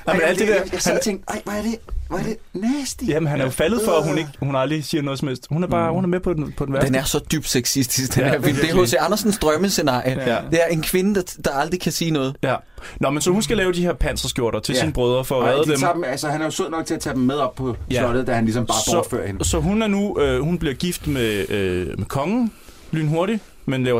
Ja, men alt det der, Jeg, jeg sad han, og tænkte, ej, hvor er det, hvor er det nasty. jamen, han er jo faldet for, at hun, ikke, hun aldrig siger noget som helst. Hun er bare hun er med på den, på den værste. Den er så dybt sexistisk, den Ja, her film. Det er. H.C. Andersens drømmescenarie. Ja. Det er en kvinde, der, der aldrig kan sige noget. Ja. Nå, men så hun skal lave de her panserskjorter til Ja. sine brødre for at redde de dem. dem, altså, han er jo sød nok til at tage dem med op på Ja. slottet, da han ligesom bare bortfører hende. så, så hun er nu, øh, hun bliver gift med, øh, med kongen lynhurtigt, men laver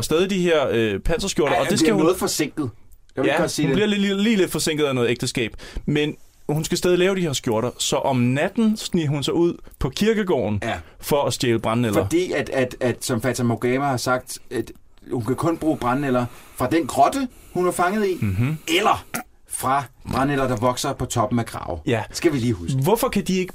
stadig de her øh, panserskjorter, Ej, og det skal hun... noget forsinket. Jeg vil ja, sige hun det. bliver lige, lige lidt forsinket af noget ægteskab, men hun skal stadig lave de her skjorter, så om natten sniger hun sig ud på kirkegården Ja. for at stjæle brændenælder. Fordi at, at, at, som Fata Morgana har sagt, at hun kan kun bruge brændenælder fra den grotte, hun er fanget i, Mm-hmm. eller fra brændenælder, der vokser på toppen af grave. Ja. Skal vi lige huske. Hvorfor kan de ikke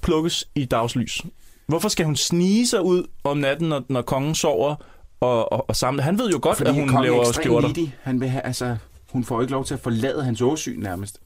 plukkes i dagslys? Hvorfor skal hun snige sig ud om natten, når, når kongen sover og, og, og samle? Han ved jo godt, Fordi at hun er laver skjorter. Han vil have, altså, hun får ikke lov til at forlade hans åsyn nærmest.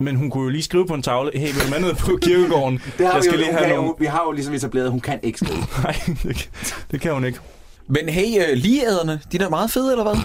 Men hun kunne jo lige skrive på en tavle, hey, vil du med ned på kirkegården? Det har jeg vi, skal jo, lige have nogle... vi har jo ligesom etableret, at hun kan ikke skrive. Nej, det, det kan hun ikke. Men hey, øh, ligeæderne, de er meget fede, eller hvad?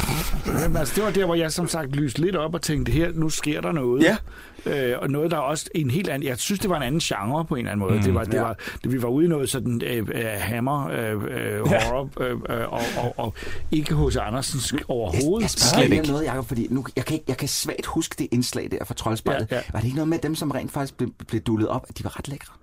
Jamen, altså, det var der, hvor jeg som sagt lyste lidt op og tænkte, her, nu sker der noget. Ja. Øh, og noget, der er også en helt anden... Jeg synes, det var en anden genre på en eller anden måde. Mm, det var, det ja. var, det, vi var ude i noget sådan øh, øh, hammer, øh, øh, Ja. horror, øh, øh, og, og, og ikke hos Andersens overhovedet. Jeg Slet spørger ikke. noget, Jacob, fordi nu, jeg, kan ikke, jeg kan svagt huske det indslag der fra Troldspejlet. Ja, Ja, ja. ja. Var det ikke noget med dem, som rent faktisk blev, blev dullet op, at de var ret lækre?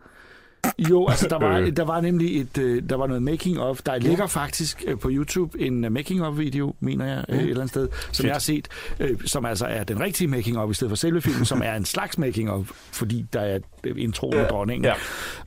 Jo, altså der var, der var nemlig et, øh, der var noget making of. Der ligger faktisk øh, på YouTube en øh, making of video, mener jeg, øh, et eller andet sted, som jeg har set, øh, som altså er den rigtige making of i stedet for selve filmen, som er en slags making of, fordi der er øh, intro med dronningen.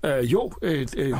Ja. Øh, jo, øh, øh, øh,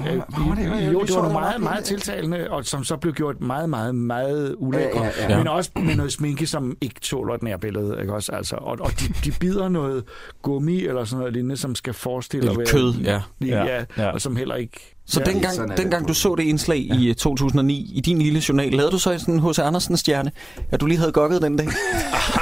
jo, det var var meget, meget tiltalende, og som så blev gjort meget, meget, meget ulækre. Ja, ja, ja. Men også med noget sminke, som ikke tåler et nærbillede. Ikke også? Altså, og og de, de bider noget gummi eller sådan noget lignende, som skal forestille at kød, ja. Ja, Ja, ja, ja. og som heller ikke... Så ja, sådan dengang, det. dengang du så det indslag i øh, 2009 i din lille journal, lavede du så sådan en H.C. Andersen stjerne, at du lige havde gokket den dag?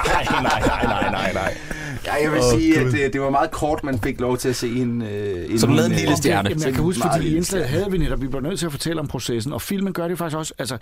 Nej, nej, nej, nej, nej, nej. Ja, jeg vil oh, sige, Gud. at det, det var meget kort, man fik lov til at se en... Øh, en Så du lavede en lille stjerne. Jamen, jeg kan huske, fordi i indslaget havde vi netop, vi var nødt til at fortælle om processen, og filmen gør det faktisk også, altså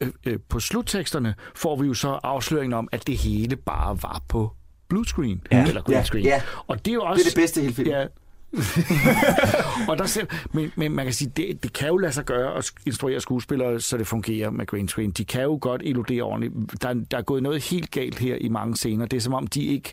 øh, øh, på slutteksterne får vi jo så afsløringen om, at det hele bare var på blue screen, Ja. eller green Ja, screen. ja. Og det er jo også... Det er det bedste i hele filmen. Ja. og der selv, men, men man kan sige, det, det kan jo lade sig gøre at instruere skuespillere, så det fungerer med green screen. De kan jo godt illudere ordentligt. Der, der er gået noget helt galt her i mange scener. Det er som om, de ikke...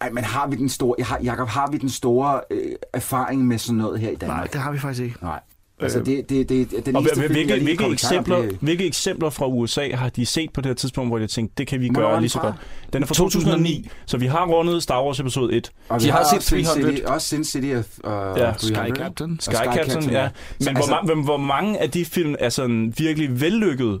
Ej, men har vi den store... Jeg har, Jacob, har vi den store øh, erfaring med sådan noget her i Danmark? Nej, det har vi faktisk ikke. Nej. Altså, det, det, det, det, den Og eneste hvil- film, jeg hvilke, lige hvilke, eksempler, det- hvilke eksempler fra USA har de set på det her tidspunkt, hvor de tænkte, det kan vi gøre lige så fra? godt? Den er fra 2009, så vi har rundet Star Wars episode 1. Og De vi har set også Sin 300. City, også Sin City og, og Ja, 300. Sky Captain. Og Sky Captain, ja. Så Men altså- hvor, hvor mange af de film er sådan virkelig vellykkede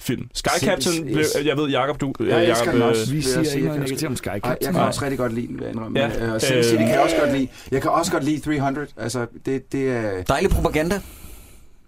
film? Sky Sinds- Captain, blev, yes. jeg ved, Jacob, du... Jeg øh, elsker Jacob, den øh, også. Vi jeg siger sige. ikke Jeg noget negativt om Sky Ej, jeg Captain. kan også rigtig godt lide den, vil jeg indrømme. Ja. Ja. Og Sin City Øh, kan jeg også godt lide. Jeg kan også godt lide 300. Altså, det, det er... Dejlig propaganda.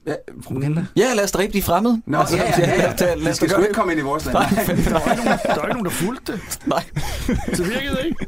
Ja, propaganda. Ja, lad os dræbe de fremmede. Nå, Altså, ja, ja, ja. lad os De da skal sgu ikke komme ind i vores land. Nej, Der var ikke nogen, der, var ikke nogen, der fulgte det. nej. Det virkede ikke.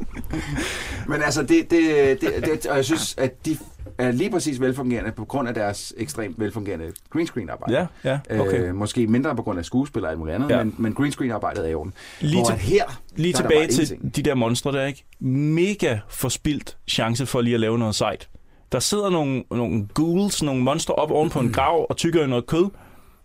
Men altså, det, det, det, det, og jeg synes, at de er lige præcis velfungerende på grund af deres ekstremt velfungerende green screen arbejde. Ja, ja, okay. Øh, måske mindre på grund af skuespil og alt muligt andet, Ja. ja. men, men green screen arbejdet er i orden. Lige, Hvor til, her, lige er tilbage til ingenting. de der monstre der, ikke? Mega forspildt chance for lige at lave noget sejt. Der sidder nogle, nogle ghouls, nogle monster op oven på en grav og tykker i noget kød.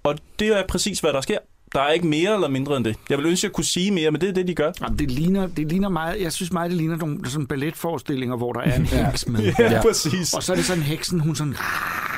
Og det er præcis, hvad der sker. Der er ikke mere eller mindre end det. Jeg vil ønske, at jeg kunne sige mere, men det er det, de gør. Jamen, det, ligner, det ligner meget, jeg synes meget, det ligner nogle sådan balletforestillinger, hvor der er en heks med. Ja, ja. præcis. Og så er det sådan, heksen, hun sådan...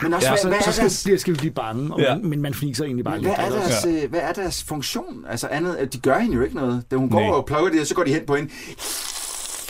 men også, Ja, hvad, så, hvad, så er skal, deres, skal vi blive bange, og Ja. man, men man fniser egentlig bare hvad, lidt. er eller- deres, øh, hvad er deres funktion? Altså andet, at de gør hende jo ikke noget. Da hun går Nej. og plukker det, og så går de hen på hende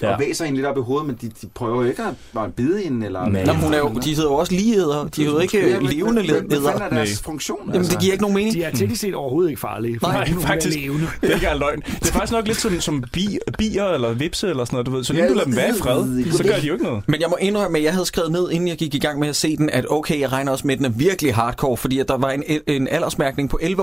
Ja. og væser hende lidt op i hovedet, men de, de prøver jo ikke at, at bide hende. Eller, Nej. Nå, hun er jo, de hedder jo også ligeæder. De hedder ikke Ja, levende men Hvad fanden er deres Nej. funktion? altså? Jamen, det giver ikke nogen mening. De er teknisk set overhovedet ikke farlige. for Nej, hun er faktisk. levende. Det er ikke løgn. Det er faktisk nok lidt som, som bi, bier eller vipse eller sådan noget, du ved. Så længe Ja, du lader dem være i fred, så gør de jo ikke noget. Men jeg må indrømme, at jeg havde skrevet ned, inden jeg gik i gang med at se den, at okay, jeg regner også med, at den er virkelig hardcore, fordi at der var en, en aldersmærkning på 11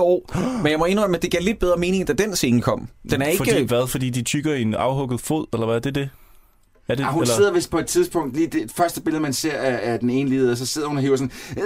år. Men jeg må indrømme, at det gav lidt bedre mening, da den scene kom. Den er ikke... Fordi hvad? Fordi de tykker i en afhugget fod, eller hvad? Er det det? Er det Ja, hun eller? sidder vist på et tidspunkt, lige det første billede, man ser af, af den ene leder, så sidder hun og hiver sådan, øh,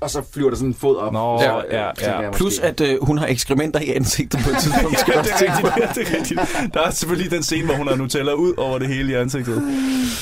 og så flyver der sådan en fod op. Nå, Så, ja, øh, ja. jeg Plus, at øh, hun har ekskrementer i ansigtet på et tidspunkt. Ja, det er rigtigt. det er rigtigt. Der er selvfølgelig den scene, hvor hun har Nutella ud over det hele i ansigtet.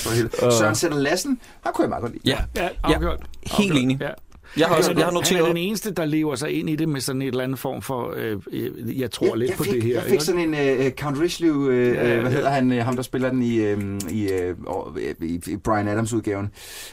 For helvede. Søren Sætter Lassen, der kunne jeg meget godt lide. Ja, Ja, Ja, afgjort. helt Afgjort. enig. Ja. Jeg har, også, Han er- jeg har Han er noteret... den eneste, der lever sig ind i det med sådan et eller andet form for, øh, øh, jeg tror lidt jeg på fik, det her. Jeg fik ikke? sådan en uh, Count Richelieu, uh, Ja, ja, ja, hvad ja. hedder han, ham der spiller den i, uh, i, uh, i, i Brian Adams udgaven.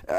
Uh,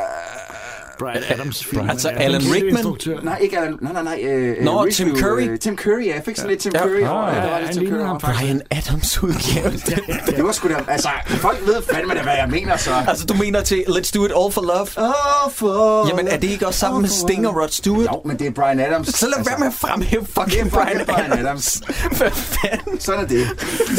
Brian Adams film. Altså Ja, Alan Rickman? nej, ikke Alan, nej, nej, nej. Uh, Nå, Richelieu, Tim Curry. Uh, Tim Curry, ja. Jeg fik sådan lidt Tim Ja. Curry. Ah, ja, han lidt Tim Curry. Brian Adams udgave. Det var sgu da, altså, folk ved fandme da, hvad jeg mener så. altså, du mener til Let's Do It All for Love? Åh, for... Jamen, er det ikke også sammen med Sting og Rod Stewart? Jo, men det er Brian Adams. Så lad være med at fremhæve det er fucking fucking Brian Brian Adams. Adams. Hvad fanden? Sådan er det.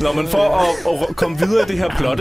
Nå, men for at, at komme videre i det her plot,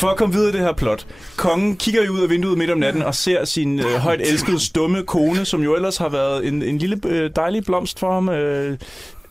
for at komme videre i det her plot. Kongen kigger jo ud af vinduet midt om natten og ser sin øh, højt elskede stumme kone, som jo ellers har været en, en lille øh, dejlig blomst for ham. Øh,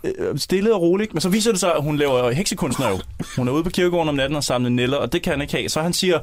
øh, stille og roligt. Men så viser det sig, at hun laver heksekunstner jo. Hun er ude på kirkegården om natten og samler neller, og det kan han ikke have. Så han siger,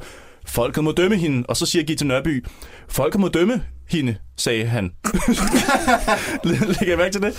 folket må dømme hende. Og så siger Gitte Nørby, folket må dømme hende, sagde han. Lægger jeg mærke til det?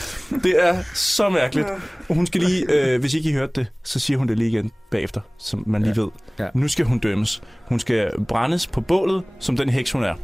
Det er så mærkeligt. Og hun skal lige, øh, hvis ikke I hørte det, så siger hun det lige igen bagefter, som man lige ved. Ja. Nu skal hun dømmes. Hun skal brændes på bålet, som den heks hun er.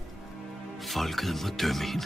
Folket må dømme hende.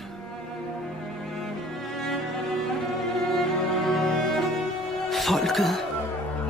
Folket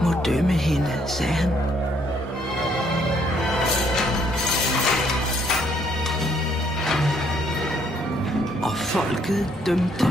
må dømme hende, sagde han. Og folket dømte.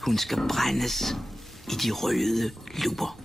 Hun skal brændes i de røde luber.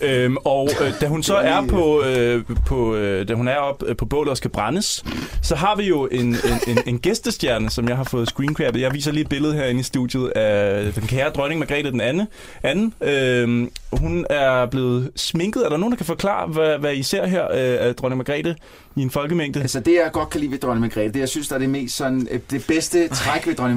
Øhm, og øh, da hun så er på, øh, på øh, da hun er op øh, på bålet og skal brændes, så har vi jo en, en, en, en gæstestjerne, som jeg har fået screencrappet. Jeg viser lige et billede herinde i studiet af den kære dronning Margrethe den anden. anden. Øhm, hun er blevet sminket. Er der nogen, der kan forklare, hvad, hvad I ser her øh, af dronning Margrethe i en folkemængde? Altså det, jeg godt kan lide ved dronning Margrethe, det jeg synes, der er det mest sådan, øh, det bedste træk ved dronning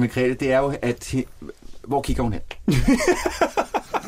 Margrethe, det er jo, at hvor kigger hun hen?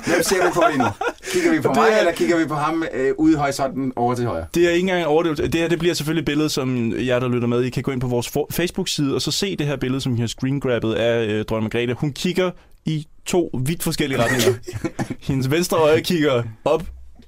Hvem ser vi på lige nu? Kigger vi på Det mig, er- eller kigger vi på ham øh, ude i horisonten over til højre? Det er ikke engang en overdrivelse. Det her det bliver selvfølgelig et billede, som jer, der lytter med, I kan gå ind på vores Facebook-side, og så se det her billede, som vi har screengrabbet af øh, dronning Margrethe. Hun kigger i to vidt forskellige retninger. Hendes venstre øje kigger op.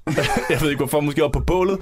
Jeg ved ikke hvorfor, måske op på bålet.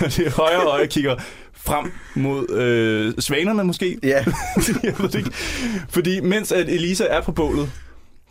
Det højre øje kigger frem mod øh, svanerne måske. Ja. jeg ved ikke. Fordi mens at Elisa er på bålet,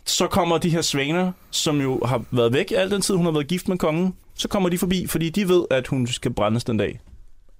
så kommer de her svaner, som jo har været væk al den tid, hun har været gift med kongen, så kommer de forbi, fordi de ved, at hun skal brændes den dag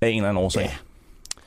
af en eller anden årsag.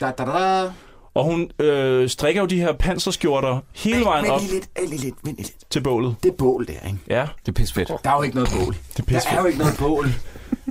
Da, da, da, da. Og hun øh, strikker jo de her panserskjorter hele vejen op lidt, lidt, lige lidt. til bålet. Det bål der, ikke? Ja, Det er pisse fedt. Der er jo ikke noget bål. det er Der pisse er jo ikke noget bål.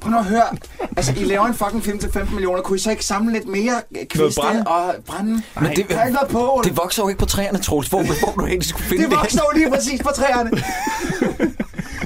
Prøv nu at høre. Altså, I laver en fucking film til 15 millioner. Kunne I så ikke samle lidt mere øh, kviste brænde? og brænde? Men det, ikke noget bål. det vokser jo ikke på træerne, Troels. Hvor, hvor du egentlig skulle finde Det det? vokser jo lige præcis på træerne.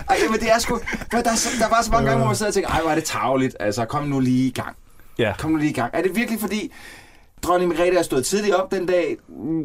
Ej, men det er sgu... Der, der, der var så mange gange, hvor man sad og tænkte, ej, hvor er det tageligt. Altså, kom nu lige i gang. Ja. Kom nu lige i gang. Er det virkelig fordi, dronning Margrethe er stået tidligt op den dag?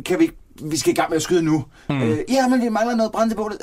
Kan vi ikke... Vi skal i gang med at skyde nu. Mm. Øh, ja, men vi mangler noget brænde til bålet.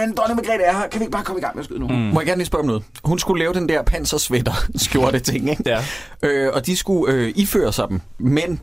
Ja, men dronning Margrethe er her. Kan vi ikke bare komme i gang med at skyde nu? Mm. Må jeg gerne lige spørge om noget? Hun skulle lave den der pansersvætter skjorte ting, ikke? Ja. Øh, og de skulle øh, iføre sig dem. Men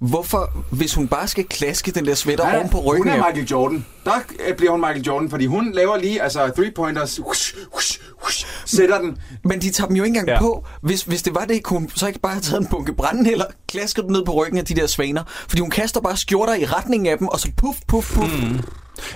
hvorfor, hvis hun bare skal klaske den der svætter Nej, oven på ryggen? Hun er Michael Jordan. Der øh, bliver hun Michael Jordan, fordi hun laver lige altså three-pointers, whoosh, whoosh, whoosh, sætter den. Men de tager dem jo ikke engang Ja. ja. på. Hvis, hvis det var det, kunne hun så ikke bare have taget en bunke brænde eller klasket dem ned på ryggen af de der svaner. Fordi hun kaster bare skjorter i retning af dem, og så puff, puff, puff. Mm.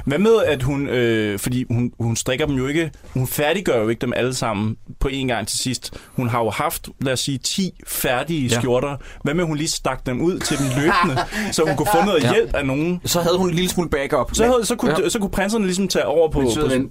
Hvad med, at hun, øh, fordi hun, hun strikker dem jo ikke, hun færdiggør jo ikke dem alle sammen på en gang til sidst. Hun har jo haft, lad os sige, 10 færdige Ja. skjorter. Hvad med, at hun lige stak dem ud til dem løbende, så hun kunne få noget Ja. hjælp af nogen? Så havde hun en lille smule backup. Så, havde, så, kunne, Ja. så kunne prinserne ligesom tage over på... Men på det,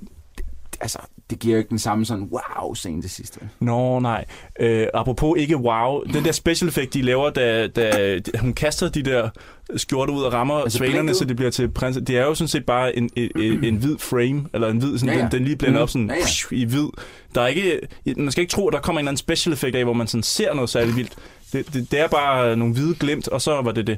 altså, det giver jo ikke den samme sådan wow-scene til sidst. vel? Nå, nej. Øh, apropos ikke wow. Den der special effect, de laver, da, da hun kaster de der skjorter ud og rammer Altså, svanerne, så det bliver til prins. Det er jo sådan set bare en, en, en, en hvid frame, eller en hvid, sådan, Ja, ja. Den, den lige blænder Mhm. op sådan, Ja, ja. ja. i hvid. Der er ikke, man skal ikke tro, at der kommer en eller anden special effect af, hvor man sådan ser noget særligt vildt. Det, det, det er bare nogle hvide glimt, og så var det det.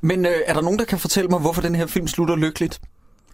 Men øh, er der nogen, der kan fortælle mig, hvorfor den her film slutter lykkeligt?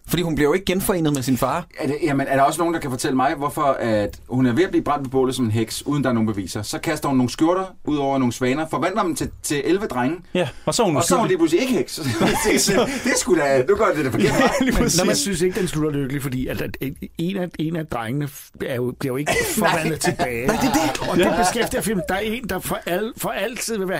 Fordi hun bliver jo ikke genforenet med sin far. Er, det, jamen, er der også nogen, der kan fortælle mig, hvorfor at hun er ved at blive brændt på bålet som en heks, uden der er nogen beviser? Så kaster hun nogle skjorter ud over nogle svaner, forvandler dem til, til 11 drenge, Ja, og så er hun og så hun lige pludselig ikke heks. det sgu da... Nu går det da forkert. lige Men, når man synes ikke, den slutter lykkelig, fordi at, at en, af, en af drengene er jo, bliver jo ikke forvandlet tilbage. Nej, det er det. Og det beskæftiger filmen. Der er en, der for, al, for altid vil være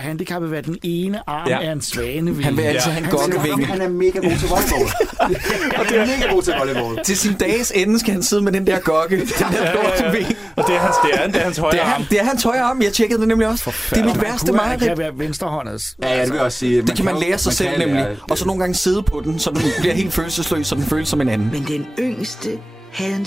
handicappet, hvad den ene arm Ja. ja. er en svanevinge. Han vil altid have en Han gokkevinge. Han er mega god til volleyball. Han er mega god til volleyball. Til sin dages ende skal han sidde med den der gokke, den der lorte ving. Og det er hans, det er, det er hans højre Det er, arm. han, det er hans højre arm, jeg tjekkede det nemlig også. Det er mit værste Han mareridt. kan være venstrehåndet. Ja, ja, det vil jeg også sige. Det kan man lære sig selv kan nemlig. lære- Og så nogle gange sidde på den, så den bliver helt følelsesløs, så den føles som en anden. Men den yngste havde en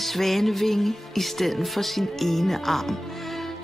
svanevinge i stedet for sin ene arm.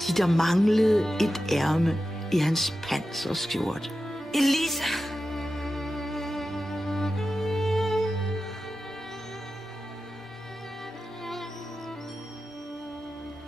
De der manglede et ærme i hans panserskjort. Elisa!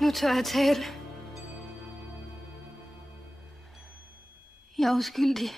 Nu tør jeg tale. Jeg er uskyldig.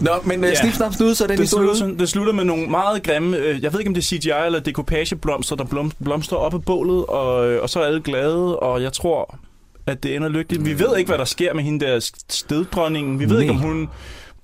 Nå, men uh, Ja. snip, snap, snude, så er den Det slutter, sådan, det slutter med nogle meget grimme, øh, jeg ved ikke om det er CGI eller dekopageblomster, der blom, blomstrer op af bålet, og, øh, og så er alle glade, og jeg tror, at det ender lykkeligt. Vi ved ikke, hvad der sker med hende der steddronningen. Vi ved Nej. ikke, om hun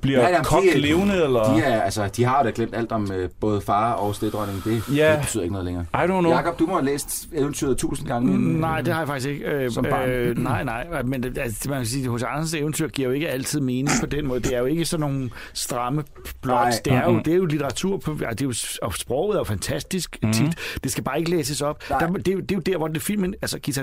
bliver Nej, ja, nej, kogt de- levende, eller... De, er, altså, de har jo da glemt alt om øh, både far og stedronning. Det, Ja. det betyder ikke noget længere. I don't know. Jakob, du må have læst eventyret tusind gange. inden- Nej, det har jeg faktisk ikke. Øh, Som barn. Øh, nej, nej. Men det- altså, man kan sige, at hos Andersens eventyr giver jo ikke altid mening på den måde. Det er jo ikke sådan nogle stramme plots. Nej. Det er, jo, det er jo litteratur. På, det er jo, og sproget er jo fantastisk Mhm. tit. Det skal bare ikke læses op. Nej. Der, det, er jo- det er jo der, hvor det filmen... Altså, Gita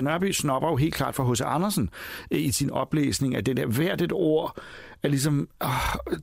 Nørby snopper jo helt klart for H.C. Andersen øh, i sin oplæsning af det der. Hvert et ord er ligesom... Øh,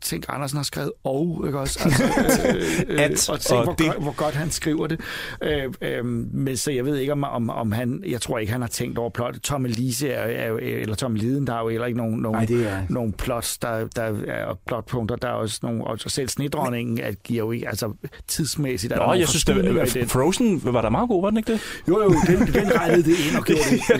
tænk, Andersen har skrevet og, ikke også? Altså, øh, At og tænk, og hvor, det. godt, hvor godt han skriver det. Øh, øh, men så jeg ved ikke, om, om, om han... Jeg tror ikke, han har tænkt over plot. Tom Elise er, er, eller Tom Liden, der er jo heller ikke nogen, nogen, det er... nogle plots, der, der er plotpunkter. Der er også nogle... Og selv snedronningen at giver jo ikke... Altså, tidsmæssigt Nå, jeg synes, det var. Frozen var der meget god, var den ikke det? Jo, jo, den, den rettede det ind og gjorde det. Ja,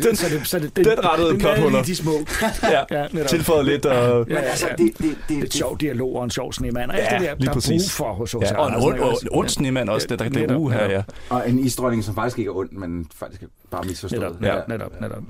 den- så det, så det, den rettede den lavede plothuller. de små. Ja, Ja, tilføjet lidt, og... Men altså, det, det, det, det, Et sjov dialog og en sjov snemand. Og alt Ja, det der, lige der er brug præcis. for hos Ja, H.C. og en ond, ikke ond, også? ond snemand også. Det, der, det er Netop, uge her, ja. Og en isdronning, som faktisk ikke er ond, men faktisk er bare misforstået. Netop, netop, netop, netop.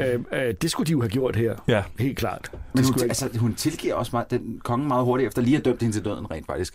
Øh, øh, det skulle de jo have gjort her. Ja. Helt klart. Men Det hun, skulle altså, hun tilgiver også meget, den konge meget hurtigt efter lige at dømt hende til døden rent faktisk.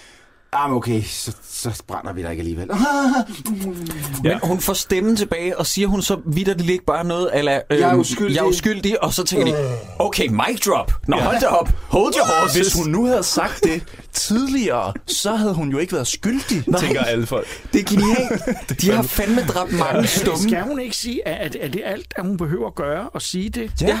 Ah, men okay, så, så brænder vi der ikke alligevel. Men hun får stemmen tilbage, og siger hun så vidderligt ikke bare noget, eller øh, Jeg er uskyldig. jeg er uskyldig, og så tænker de, okay, mic drop. Nå, hold da op. Hold your horses. Hvis hun nu havde sagt det tidligere, så havde hun jo ikke været skyldig, Nej. tænker alle folk. Det er genialt. De har fandme dræbt mange stumme. Skal hun ikke sige, at, at det er alt, at hun behøver at gøre og sige det? Ja.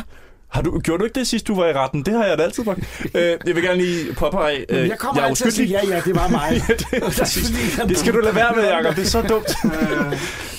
Har du, gjorde du ikke det sidst, du var i retten? Det har jeg da altid sagt. øh, jeg vil gerne lige påpege, øh, jeg kommer jeg er altid at sige, uskyldig. ja, ja, det var mig. det, er præcis. det skal du lade være med, Jacob. Det er så dumt.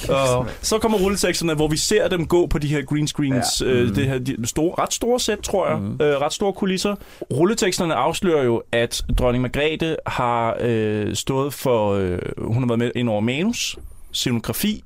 og så kommer rulleteksterne, hvor vi ser dem gå på de her green screens. Ja. Øh, det her de store, ret store sæt, tror jeg. Mm. Øh, ret store kulisser. Rulleteksterne afslører jo, at dronning Margrethe har øh, stået for... Øh, hun har været med ind over manus, scenografi,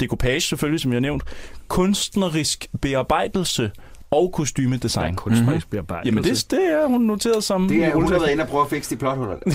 dekopage selvfølgelig, som jeg har nævnt, kunstnerisk bearbejdelse og kostymedesign. Kunstnerisk bearbejdelse. Jamen det, det er hun noteret som... Det er, hun har været inde og prøve at fikse de plothuller.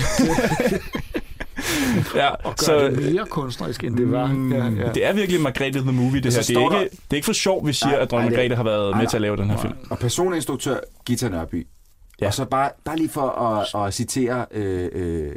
Ja, Og gør så det mere kunstnerisk, end det var. Mm, Ja, ja. det er virkelig Margrethe the Movie, det her. Det er, står der- ikke, det er ikke for sjov, vi siger, Nej, at dronning nej, Margrethe har været nej, med til at lave den her film. Og personinstruktør Gita Nørby. Ja. Ja. Og så bare, bare lige for at, at citere øh, øh,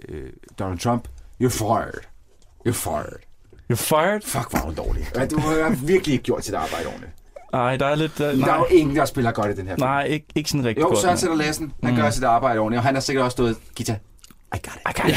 Donald Trump. You're fired. You're fired. You're fired? Fuck, er hun dårlig. Ja, Du har virkelig ikke gjort sit arbejde ordentligt. Nej, der er lidt... Der, Der er nej, jo ingen, der spiller godt i den her film. nej ikke, ikke sådan rigtig Jo, godt. Søren Sætter Lassen, han Mm. gør sit arbejde ordentligt, og han har sikkert også stået, Gita, I got it. I got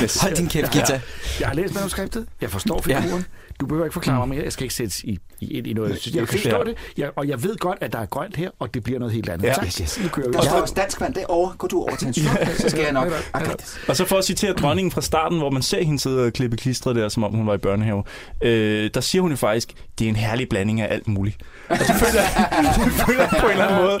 it. Hold din kæft, Gita. Jeg har læst manuskriptet. Jeg forstår figuren. Du behøver ikke forklare mig mere. Jeg skal ikke sættes i, i, ind i noget. Jeg, synes, jeg kan forstå Ja. det. Jeg, og jeg ved godt, at der er grønt her, og det bliver noget helt andet. Ja. Tak. Yes, yes. Nu kører vi. Der står også dansk vand derovre. Gå du over til en sluk, så skal jeg nok. Got this. Og så for at citere dronningen fra starten, hvor man ser hende sidde og klippe klistret der, som om hun var i børnehave, øh, der siger hun jo faktisk, det er en herlig blanding af alt muligt. Og det føler, jeg, det føler på en eller anden måde.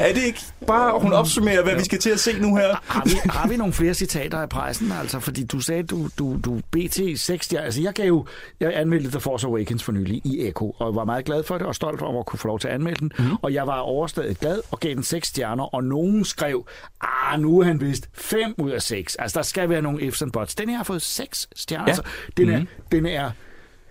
Er det ikke bare, hun opsummerer, hvad vi skal til at se nu her? Har vi, har vi nogle flere citater af pressen? Altså, fordi du sagde, du, du, du BT 6 stjerner. Altså, jeg gav jo, jeg anmeldte The Force Awakens for nylig i Echo, og var meget glad for det, og stolt over at kunne få lov til at anmelde den. Mm. Og jeg var overstadig glad og gav den 6 stjerner, og nogen skrev, ah, nu er han vist 5 ud af 6. Altså, der skal være nogle ifs and buts. Den her har fået 6 stjerner. Ja. Altså, den, er, den er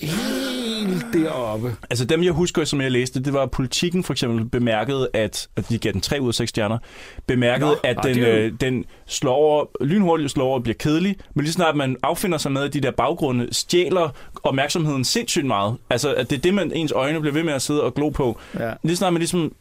helt deroppe. Altså dem, jeg husker, som jeg læste, det var politikken for eksempel bemærkede, at, at de gav den 3 ud af 6 stjerner, bemærkede, Nå, at ah, den, øh, den slår over, lynhurtigt slår over og bliver kedelig, men lige snart man affinder sig med, at de der baggrunde stjæler opmærksomheden sindssygt meget. Altså, at det er det, man ens øjne bliver ved med at sidde og glo på. Ja. Lige snart man ligesom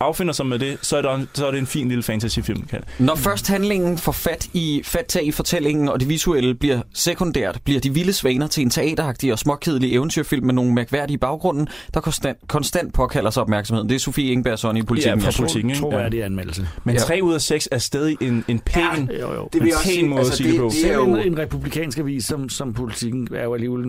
affinder sig med det, så er, der, så er det en fin lille fantasyfilm. Kan. Når først handlingen får fat i fat tag i fortællingen, og det visuelle bliver sekundært, bliver de vilde svaner til en teateragtig og småkedelig eventyrfilm med nogle mærkværdige baggrunden, der konstant, konstant påkalder sig opmærksomheden. Det er Sofie Ingbergsson i politikken. Ja, fra jeg tror. politikken, ikke? Troværdig anmeldelse. Men Ja. 3 ud af 6 er stadig en, en pæn, Jo, jo. Det vil en jeg også pæn sige, måde at altså, sige det på. det er Selv jo... en, en republikansk avis som, som politikken er jo alligevel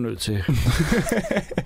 nødt til.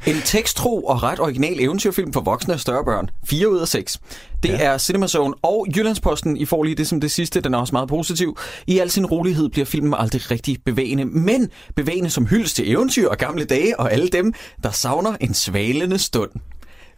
En teksttro og ret original eventyrfilm for voksne og større børn. 4 ud af 6. Det ja. er CinemaZone og Jyllandsposten. I får lige det som det sidste. Den er også meget positiv. I al sin rolighed bliver filmen aldrig rigtig bevægende, men bevægende som hyldes til eventyr og gamle dage og alle dem, der savner en svalende stund.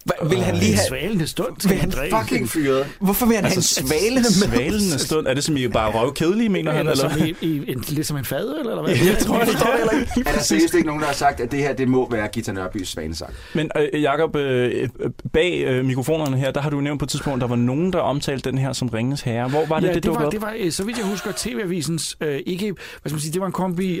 Hva, vil han lige En have... svalende stund Vil skal han. Fucking fyret. Hvorfor vil han Altså, have en svalende med? Svalende stund. Er det som I bare røvkedelige, mener han? Eller Eller? som i, i, en, lidt som en fadøl, eller hvad? Jeg tror, det er Er der seriøst ikke nogen, der har sagt, at det her det må være Gita Nørbys svanesang? Men øh, Jacob, øh, øh, bag øh, mikrofonerne her, der har du nævnt på et tidspunkt, der var nogen, der omtalte den her som Ringens Herre. Hvor var det, ja, det, det, dukkede var, op? det var, øh, så vidt jeg husker, TV-avisens, øh, ikke, hvad skal man sige, det var en kombi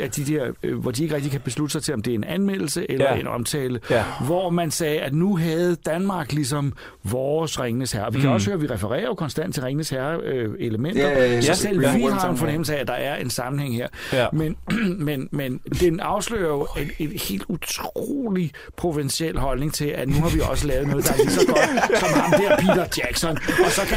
af de der, øh, hvor de ikke rigtig kan beslutte sig til, om det er en anmeldelse eller Ja. ja. en omtale, Ja. hvor man sagde, at nu havde Danmark ligesom vores Ringenes Herre. Vi kan Mm. også høre, at vi refererer jo konstant til Ringenes Herre-elementer, Ja, ja, ja. så Ja, selv ja. vi har en fornemmelse af, at der er en sammenhæng her. Ja. Men, men, men den afslører jo en, en helt utrolig provinciel holdning til, at nu har vi også lavet noget, der er lige så godt som ham der Peter Jackson. Og så kan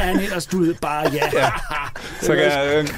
han ellers, du ved, bare ja. ja. Så kan, øh,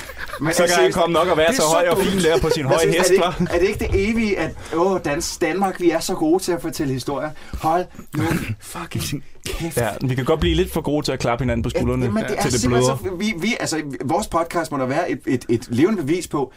Men så kan han komme nok og være er så så høj og fin der på sin høje hest, er, det hva'? ikke, er det ikke det evige, at åh, dans, Danmark, vi er så gode til at fortælle historier? Hold nu fucking kæft. Ja, vi kan godt blive lidt for gode til at klappe hinanden på skuldrene, Jamen, det er til det bløder. så, vi, vi, altså, vores podcast må der være et, et, et levende bevis på,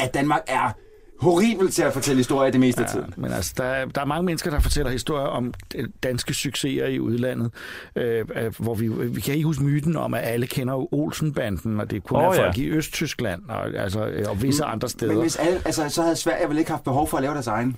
at Danmark er horribel til at fortælle historier det meste af tiden. Men altså, der er, der er mange mennesker, der fortæller historier om øh, danske succeser i udlandet, øh, øh, hvor vi, vi kan ikke huske myten om, at alle kender jo Olsenbanden, og det kunne oh, være ja. folk i Østtyskland og, altså, øh, og visse andre steder. Men hvis alle, altså, så havde Sverige vel ikke haft behov for at lave deres egen.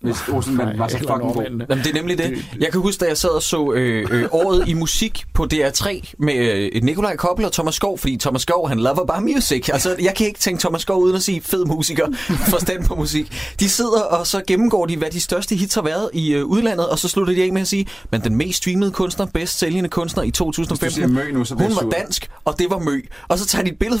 Hvis Olsenbanden var så fucking god. Jamen, det er nemlig det. Jeg kan huske, da jeg sad og så øh, øh, året i musik på DR3 med øh, Nikolaj Koppel og Thomas Skov, fordi Thomas Skov, han lover bare music. Altså, jeg kan ikke tænke Thomas Skov uden at sige fed musiker, forstand på musik. De sidder, og så gennemgår de, hvad de største hits har været i øh, udlandet, og så slutter de af med at sige, men den mest streamede kunstner, bedst sælgende kunstner i Hvis du 2015, siger Mø nu, så hun var dansk, og det var Mø. Og så tager de et billede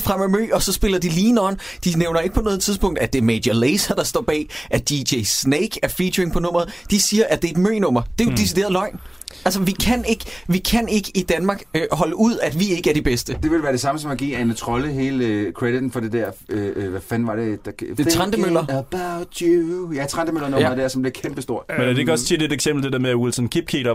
frem af Mø, og så spiller de Lean On. De nævner ikke på noget tidspunkt, at det er Major Lazer, der står bag, at DJ Snake er featuring på nummeret. De siger, at det er et Mø-nummer. Det er jo mm. decideret løgn. Altså, vi kan ikke, vi kan ikke i Danmark øh, holde ud, at vi ikke er de bedste. Det ville være det samme som at give Anne Trolle hele øh, crediten for det der, øh, øh, hvad fanden var det? Der, Det er Trentemøller. about you. Ja, Trentemøller nummer Ja. der, som blev kæmpestort. Men er det ikke også tit et eksempel, det der med, at Wilson Kipke, der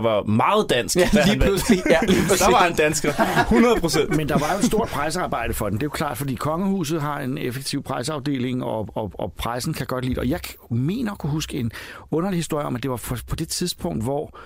var meget dansk? Ja, lige pludselig. Ja, lige der var han dansker. 100 procent. Men der var jo et stort pressearbejde for den. Det er jo klart, fordi kongehuset har en effektiv presseafdeling, og, og, og pressen kan godt lide det. Og jeg mener at kunne huske en underlig historie om, at det var for, på det tidspunkt, hvor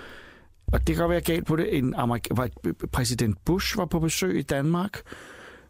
og det kan godt være galt på det, en Amerik- var, præsident Bush var på besøg i Danmark.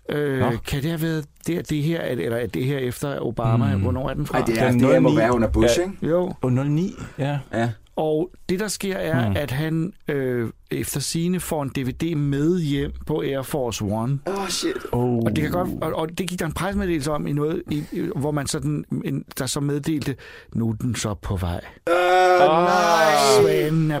Øh, kan det have været det, det her, eller er det her efter Obama? Mm. Hvornår er den fra? Ej, det, er, Den det her må 09. være under Bush, Ja. ikke? Jo, Og 09, ja. Ja. og det der sker er, mm. at han øh, efter sine får en DVD med hjem på Air Force One. Åh, oh, shit. Oh. Og det, kan godt, og, og det gik der en pressemeddelelse om i noget, i, i, hvor man sådan, en, der så meddelte, nu er den så på vej. Uh, nej. Svanen er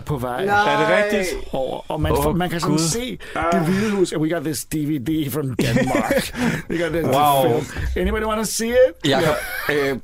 på vej. Nej. Er det rigtigt? Og, og man, Åh, oh, man kan sådan Gud. se det hvide hus. We got this DVD from Denmark. We got this Wow. film. Anybody want to see it? Jakob, øh,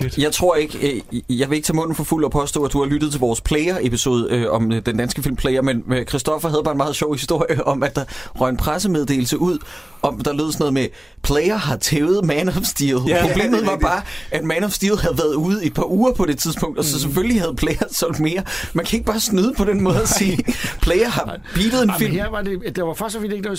jeg, jeg tror ikke, øh, jeg vil ikke tage munden for fuld og påstå, at du har lyttet til vores Player-episode øh, om øh, den danske film Player, men Christoffer havde bare en meget sjov historie om, at der røg en pressemeddelelse ud, om der lød sådan noget med, Player har tævet Man of Steel. Ja, Problemet var bare, at Man of Steel havde været ude i et par uger på det tidspunkt, og så selvfølgelig havde Player solgt mere. Man kan ikke bare snyde på den måde at sige, Player har beatet en Ej, men film. her var det, der var først og ikke noget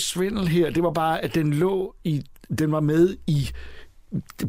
svindel her. Det var bare, at den lå i, den var med i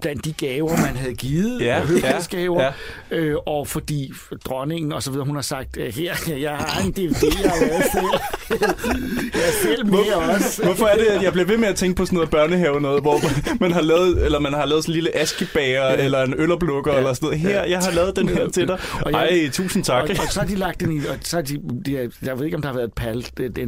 blandt de gaver, man havde givet, Ja, høflighedsgaver, ja, Øh, og fordi dronningen og så videre, hun har sagt, øh, her, jeg har en DVD, jeg har lavet selv. jeg er selv med også. Hvorfor er det, at jeg bliver ved med at tænke på sådan noget børnehave noget, hvor man- har lavet, eller man har lavet sådan en lille askebager, ja. eller en øloplukker, ja. eller sådan noget. Her, jeg har lavet den her til dig. Og jeg- Ej, tusind tak. Og, og så har de lagt den i, og så har de, de jeg ved ikke, om der har været et PAL, et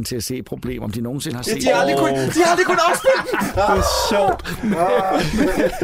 NTSC-problem, om de nogensinde har set De har aldrig kunnet, de har aldrig kunnet afspille den. Det er sjovt.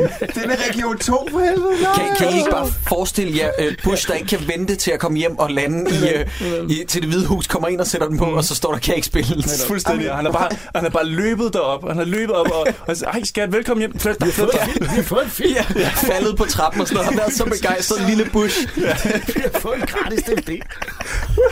Det er Region 2 for helvede. Nej. Kan, kan I ikke bare forestille jer uh, Bush, der ikke kan vente til at komme hjem og lande i, uh, i, til det hvide hus, kommer ind og sætter den på, og så står der, kan ikke spilles. Fuldstændig. Han er bare, han er bare løbet derop. Han har løbet op og, og sagt, ej skat, velkommen hjem. Flyt flyt dig. Vi har fået en film. Ja, faldet på trappen og sådan noget. Har været så begejstret, lille Bush. Vi har fået en gratis DVD.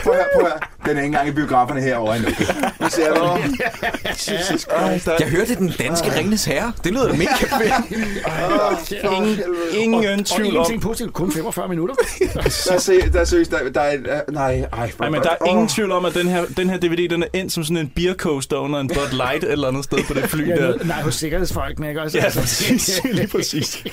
Prøv høre, prøv høre. Den er ikke engang i biograferne herovre endnu. Nu ser du den. Jesus Christ. Der Jeg hørte den danske Ringens Herre. Det lyder da mega fedt. ingen, ingen Og tvivl om... ingenting positivt, kun 45 minutter. Der er, se, der er seriøst, der, der er... Nej, ej. Nej, men der er ingen tvivl om, at den her, den her DVD, den er endt som sådan en beer coaster under en Bud Light et eller andet sted på det fly Ja, der. nej, hos sikkerhedsfolkene, ikke også? Ja, Altså, præcis. Lige præcis.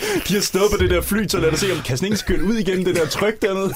De har stået på det der fly, så lad os se, om kan sådan ikke ud igen, det der tryk dernede.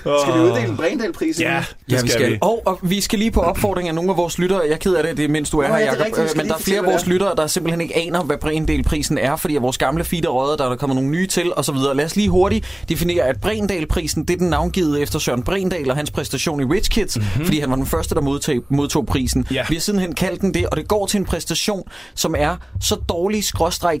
Skal vi uddele en Brindal-pris? Ja, det Ja, vi skal. Og, og vi skal lige på opfordring af nogle af vores lyttere. Jeg er ked af det, det er mens du er Nå, her, er Jacob. rigtigt. Vi Øh, Men der er flere af vores lyttere, der simpelthen ikke aner, hvad Brindal-prisen er, fordi vores gamle feed er røget, der er der kommet nogle nye til osv. Lad os lige hurtigt definere, at Brindal-prisen, det er den navngivet efter Søren Brindal og hans præstation i Rich Kids, mm-hmm. fordi han var den første, der modtog, modtog prisen. Ja. Vi har sidenhen kaldt den det, og det går til en præstation, som er så dårlig, skråstreg,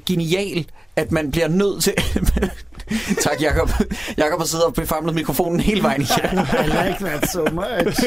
genial, at man bliver nødt til... tak, Jacob. Jacob har siddet og befamlet mikrofonen hele vejen igennem. I like that so much.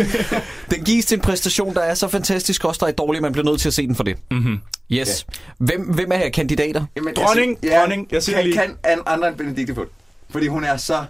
Den gives til en præstation, der er så fantastisk, også der er dårlig, at man bliver nødt til at se den for det. Mm-hmm. Yes. Hvem, hvem er her kandidater? Jamen, Dronning, jeg siger- dronning, jeg siger kan, lige- Kan an, andre end Benedikte det? Fordi hun er så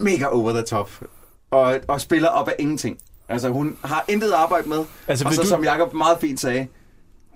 mega over the top. Og, og spiller op af ingenting. Altså, hun har intet arbejde med. Altså, og så, du- som Jacob meget fint sagde,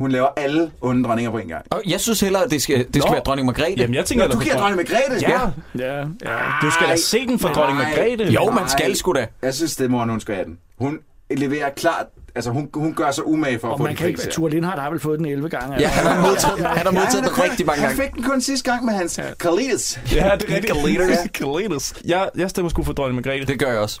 hun laver alle onde dronninger på en gang. Og jeg synes hellere, at det skal, det skal Nå. være dronning Margrethe. Jamen, jeg tænker... Nå, du giver dronning Margrethe? Ja, Ja, ja. du skal da se den for dronning Nej. Margrethe. Jo, man skal sgu da. Jeg synes, det må hun skal have den. Hun leverer klart altså hun, hun gør sig umage for at Og få man den kan ikke... Ture Lindhardt har vel fået den 11 gange. Ja, han har modtaget han har modtaget han den rigtig mange Han gange. fik den kun sidste gang med hans ja. Kalidas. Ja, det er rigtigt. Kalidas. Kalidas. Jeg, jeg stemmer sgu for dronning Margrethe. Det gør jeg også.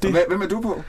Hvem, hvem er du på?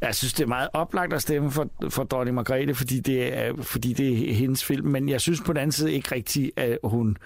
Jeg synes, det er meget oplagt at stemme for, for dronning Margrethe, fordi det, er, fordi det er hendes film. Men jeg synes på den anden side ikke rigtigt, at hun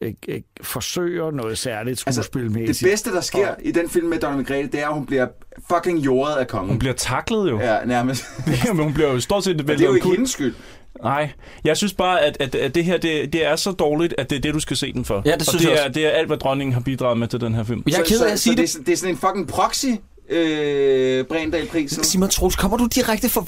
øh, øh, forsøger noget særligt Altså, skuespilmæssigt. det bedste, der sker i den film med Dronning Margrethe, det er, at hun bliver fucking jordet af kongen. Hun bliver taklet jo. Ja, nærmest. Men hun bliver jo stort set Men det er jo ikke hendes skyld. Nej, jeg synes bare, at, at, at det her det, det er så dårligt, at det er det, du skal se den for. Ja, det og synes det jeg er, det er alt, hvad dronningen har bidraget med til den her film. Jeg er ked af at sige så det. er, det er sådan en fucking proxy øh, Brændal-prisen. Simon Troels, kommer du direkte fra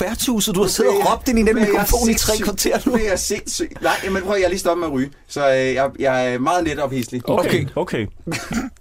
værtshuset? Du har siddet og råbt ind i den mikrofon i tre kvarter nu. Nu er jeg sindssyg. Nej, men prøv at jeg er lige stoppet med at ryge. Så øh, jeg, jeg er meget let ophidselig. Okay, okay.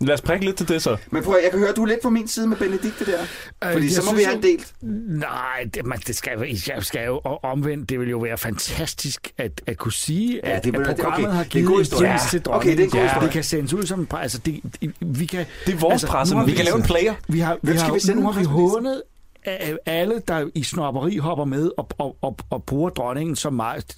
Lad os prikke lidt til det så. Men prøv at, jeg kan høre, at du er lidt på min side med Benedikte der. Fordi Øh, jeg så må synes vi have en delt. Nej, det, man, det skal, jo- jeg skal jo og omvendt. Det vil jo være fantastisk at, at kunne sige, Ja, at, det at det- programmet okay, har det er en givet Ja. til Okay, dronningen. det er en god ja, historie. det kan sendes ud som altså, det, det, vi kan, Det er vores altså, presse. har Vi kan lave en player. Vi har, vi Hvem skal har, vi sende nu har vi hånet af alle, der i snopperi hopper med og, og, og, og bruger dronningen som meget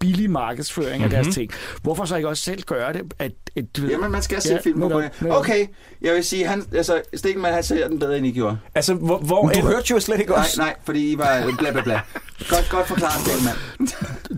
billig markedsføring af deres ting. Hvorfor så ikke også selv gøre det? At, at, du ved- Jamen, man skal se Ja, ja, film på det. Okay, jeg vil sige, han, altså, Stikman, han ser den bedre, end I gjorde. Altså, hvor, hvor Du hørte jo slet ikke Nej, os. nej, fordi I var bla bla bla. Godt, godt forklaret, Stikman.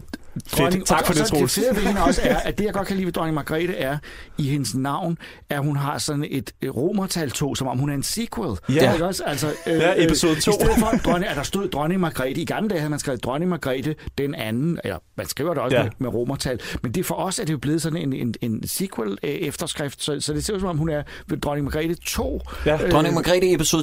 Dronning, Tak for og, det, og så Troels. det ved hende også er, at det jeg godt kan lide ved dronning Margrethe er, i hendes navn, at hun har sådan et et romertal 2, som om hun er en sequel. Ja. Det er ikke også? Altså, øh, Ja, episode øh, to. I stedet for, at, dronning, at der stod dronning Margrethe. I gamle dage havde man skrevet dronning Margrethe den anden, eller man skriver det også Ja. med, med romertal. Men det for os er det jo blevet sådan en, en, en sequel-efterskrift, så, så det ser ud som om, hun er ved dronning Margrethe 2. Ja. Øh, Dronning Margrethe episode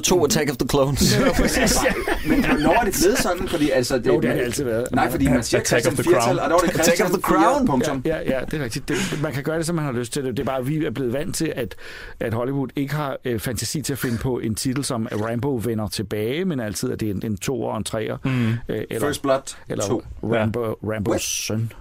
2, Attack of the Clones. Ja, præcis. Ja. Men hvornår er det blevet sådan? Fordi, altså, det, Jo, det har det altid været. Nej, fordi man siger Attack of the Crown. Og var det Attack Christian of the Crown. 4, punktum. Ja, ja, det er rigtigt. Det, man kan gøre det, som man har lyst til det. Det er bare, at vi er blevet vant til, at, at Hollywood ikke har øh, fantasi til at finde på en titel som Rambo vender tilbage, men altid at det er en, en toer og en treer. Mm. Øh, eller, First Blood eller 2. Rambo, Rambos What? søn.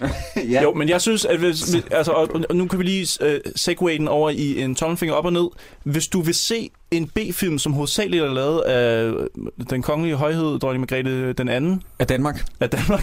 ja. Jo, men jeg synes, at hvis, hvis- altså, og, og nu kan vi lige uh, segway den over i en tommelfinger op og ned. Hvis du vil se en B-film, som hovedsageligt er lavet af den kongelige højhed, dronning Margrethe den anden Af Danmark. af Danmark,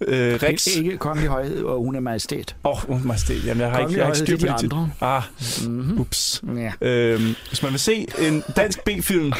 øh, Rex. Ikke, ikke kongelig højhed, og hun er majestæt. Åh, oh, majestæt. Jamen, jeg har ikke, Kongelig jeg har ikke styr på er de det. andre. Ah, Mm-hmm. ups. Ja. Øhm, hvis man vil se en dansk B-film,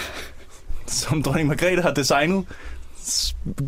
som dronning Margrethe har designet,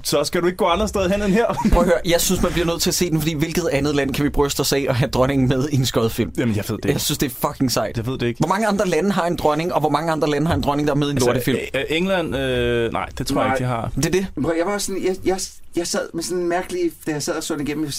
så skal du ikke gå andre steder hen end her. Prøv at høre, jeg synes, man bliver nødt til at se den, fordi hvilket andet land kan vi bryste os af at have dronningen med i en skød film? Jamen, jeg ved det Jeg ikke. synes, det er fucking sejt. Jeg ved det ikke. Hvor mange andre lande har en dronning, og hvor mange andre lande har en dronning, der er med i en lortefilm? øh, øh, England, øh, nej, det tror jeg Nej. ikke, de har. Det er det. Prøv, jeg var sådan, jeg, jeg, jeg sad med sådan en mærkelig, da jeg sad og så den igennem, jeg,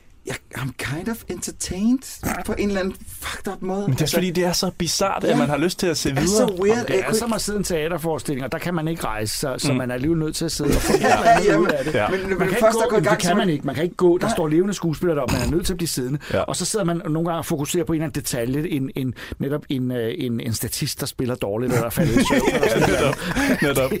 jeg I'm kind of entertained på en eller anden fucked up måde. Men det er fordi, det er så bizart, at Ja. man har lyst til at se det er videre. så weird. Det jeg er kunne som at sidde i en teaterforestilling, og der kan man ikke rejse sig, så Mm. man er alligevel nødt til at sidde og få Ja, ja, jamen, ud af det. Ja. Men, Man men kan først ikke der gå, gang, det kan man- man ikke. Man kan ikke gå. Der Nej. står levende skuespillere deroppe. Man er nødt til at blive siddende. Ja. Og så sidder man nogle gange og fokuserer på en eller anden detalje. En, en, netop en, øh, en, en statist, der spiller dårligt, eller er faldet i søvn. eller sådan noget. Netop. det,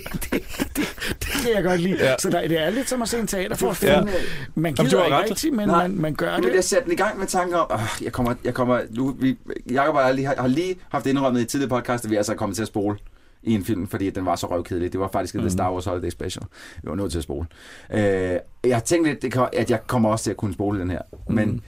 det, det, det kan jeg godt lide. Ja. Så der, det er lidt som at se en teaterforestilling. Ja. Man gider ikke rigtigt, men Nej. man, man gør Men jeg det. satte den i gang med tanker om, øh, jeg kommer, jeg kommer, nu, vi, Jacob og jeg lige, har, har lige haft indrømmet i tidligere podcast, at vi altså er kommet til at spole i en film, fordi den var så røvkedelig. Det var faktisk mm. The Star Wars Holiday Special. Vi var nødt til at spole. Øh, jeg tænkte lidt, det kan, at jeg kommer også til at kunne spole den her, men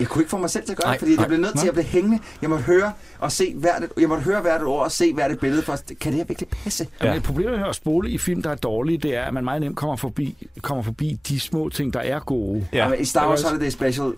jeg kunne ikke få mig selv til at gøre Nej, det, fordi nej, jeg blev nødt til at blive hængende. Jeg måtte høre og se hvert et, jeg måtte høre hvert et ord og se hvert et billede, for at- kan det her virkelig passe? Ja. Men problemet med at spole i film, der er dårlige, det er, at man meget nemt kommer forbi, kommer forbi de små ting, der er gode. Ja. Ja. I Star Wars Holiday Special,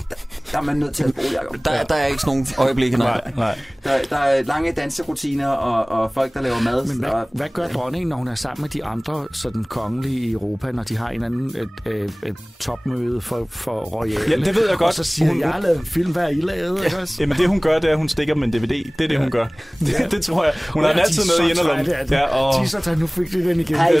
der, er man nødt til at spole, Jacob. Der, der er ikke sådan nogle øjeblikke, nej. Nej, nej. Der, der er lange danserutiner og, og folk, der laver mad. Men hvad, og, hvad gør dronningen, når hun er sammen med de andre sådan kongelige i Europa, når de har en anden et, et, et topmøde for, for royale? Ja, det ved jeg godt. Og så siger Hun- jeg har lavet en film, hvad har I lavet? Ikke også? Jamen det hun gør, det er, at hun stikker dem en DVD. Det er det, hun gør. Det, det tror jeg. Hun har den altid med i inderlommen. Ja, Ja, og De er så trætte, nu fik de den igen. har I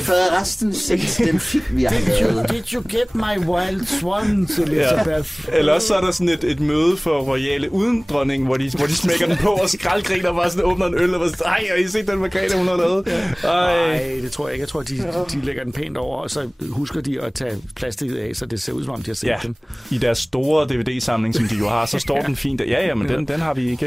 forresten set den film, vi har Did you, did you get my wild swans, Elizabeth? Eller også så er der sådan et, et, møde for royale uden dronningen, hvor de, hvor de smækker den på og skraldgriner og bare sådan åbner en øl og bare sådan, ej, har I set den Margrethe, hun har lavet? Ej. Nej, det tror jeg ikke. Jeg tror, de, de lægger den pænt over, og så husker de at tage plastikket af, så det ser ud som om, de har set Ja, den. i deres store DVD-samling, som de jo har, så står den fint der. Ja, ja, men den, den har vi ikke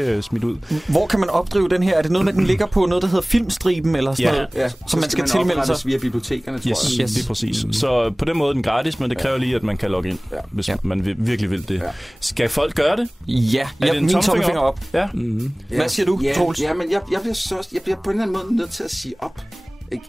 øh, smidt ud. Hvor kan man opdrive den her? Er det noget med, den ligger på noget, der hedder Filmstriben, eller sådan Ja. noget, Ja, som man skal tilmelde sig? via bibliotekerne, tror Yes, jeg. yes. Det er præcis. Mm. Så på den måde er den gratis, men det kræver lige, at man kan logge ind, Ja. hvis Ja. man virkelig vil det. Ja. Skal folk gøre det? Ja, Er ja det min tommelfinger tommelfinger op. Ja. Mm. Hvad siger du, ja, Troels? Ja, men jeg, jeg, bliver så, jeg bliver på en eller anden måde nødt til at sige op.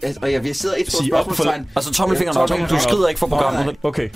Altså, Og jeg, jeg sidder et stort Sige op for- spørgsmålstegn. Altså tommelfingeren Ja, op. Du tommelfingeren op. skrider ikke for Nå, programmet. Okay.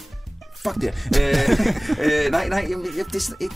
Fuck det. øh, øh, nej, nej, jamen, jeg, det er sådan ikke...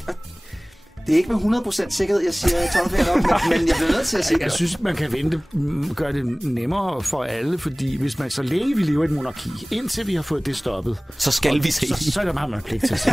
Det er ikke med 100% sikkerhed, jeg siger tommelfingeren op, men, men jeg bliver nødt til at sige Jeg synes, man kan vente, mm, gøre det nemmere for alle, fordi hvis man så længe vi lever i et monarki, indtil vi har fået det stoppet, Så skal vi se. så, så er der meget, man pligt til at se.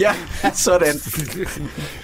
Ja, sådan.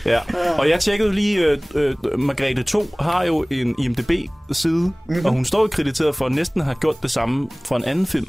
Ja. Og jeg tjekkede lige, øh, øh, Margrethe 2 har jo en IMDb-side, mm-hmm. og hun står jo krediteret for at næsten have gjort det samme for en anden film.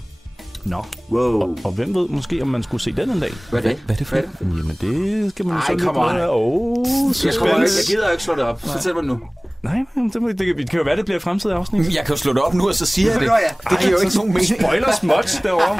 Nå. Wow. Og, og hvem ved måske, om man skulle se den en dag? Hvad er det? Hvad er det for Hvad er det? Jamen, det skal man jo Ej, så on. prøve. Åh, Jeg, kommer, ikke- suspense. jeg gider jo ikke slå det op. Fortæl mig nu. Nej, men det, må- det, det kan jo være, det bliver et fremtidigt afsnit. Jeg kan jo slå det op nu, og så siger jeg det. Nå ja. Det giver jo ikke nogen mening. Spoiler smuts derovre. Hvad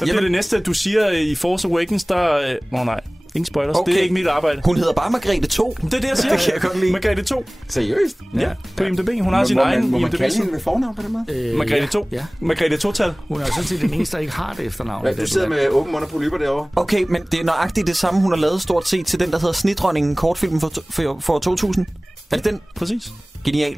bliver Jamen- det næste, at du siger øh, i Force Awakens, der... Åh øh, oh, nej, ingen spoilers. Okay. Det er ikke mit arbejde. Hun hedder bare Margrethe 2. Det er det, jeg siger. Det kan jeg godt lide. Margrethe 2. Seriøst? Ja, på IMDb. Hun har sin må egen man, må man IMDb. kalde hende ved fornavn på den måde? Øh, Margrethe 2. Ja. Margrethe 2-tal. Hun er jo sådan set den eneste, der ikke har det efternavn. Ja, du sidder med åben mund og polyper derovre. Okay, men det er nøjagtigt det samme, hun har lavet stort set til den, der hedder Snitronningen, kortfilmen for, for, for 2000. Er det den? Præcis. Genial.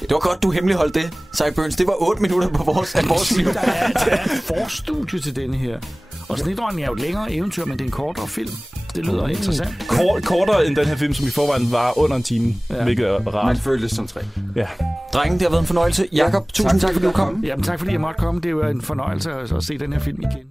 Det var godt, du hemmeligholdt det, Cyburns. Det var 8 minutter på vores, af vores liv. Der er, der er et forstudie til denne her. Og Snedronningen er jo et længere eventyr, men det er en kortere film. Det lyder interessant. Kort, kortere end den her film, som i forvejen var under en time, Ja. ja. hvilket er Man rart. føltes som tre. Ja. Drenge, det har været en fornøjelse. Jakob, tusind tak, fordi du kom. Jamen tak, fordi jeg måtte komme. Det er jo en fornøjelse at, at se den her film igen.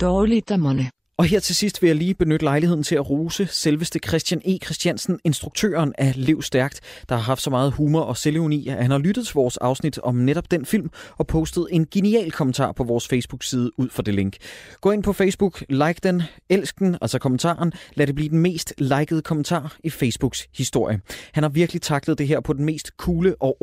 Dårligdommerne. Og her til sidst vil jeg lige benytte lejligheden til at rose selveste Christian E. Christiansen, instruktøren af Lev Stærkt, der har haft så meget humor og selvironi, at han har lyttet til vores afsnit om netop den film og postet en genial kommentar på vores Facebook-side ud for det link. Gå ind på Facebook, like den, elsk den, altså kommentaren. Lad det blive den mest likede kommentar i Facebooks historie. Han har virkelig taklet det her på den mest coole og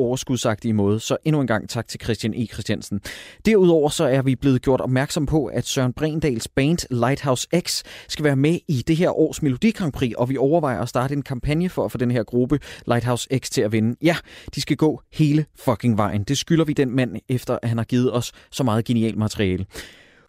overskudsagtige måde, så endnu en gang tak til Christian E. Christiansen. Derudover så er vi blevet gjort opmærksom på, at Søren Brendals band Lighthouse X skal være med i det her års Melodi Grand Prix, og vi overvejer at starte en kampagne for at få den her gruppe Lighthouse X til at vinde. Ja, de skal gå hele fucking vejen. Det skylder vi den mand, efter at han har givet os så meget genialt materiale.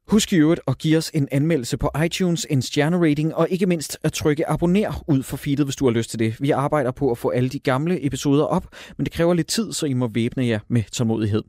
Husk i øvrigt at give os en anmeldelse på iTunes, en stjernerating og ikke mindst at trykke abonner ud for feedet, hvis du har lyst til det. Vi arbejder på at få alle de gamle episoder op, men det kræver lidt tid, så I må væbne jer med tålmodighed.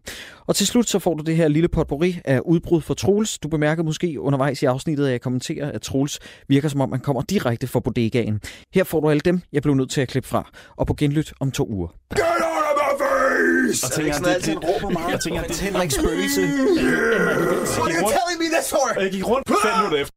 Og til slut så får du det her lille potpourri af udbrud for Troels. Du bemærkede måske undervejs i afsnittet, at jeg kommenterer, at Troels virker som om, han kommer direkte fra bodegaen. Her får du alle dem, jeg blev nødt til at klippe fra. Og på genlyt om to uger. Get out of my face! Og Er det meget? jeg tænker, det, Henrik Spøgelse. What are you telling me this for? jeg gik rundt fem minutter efter.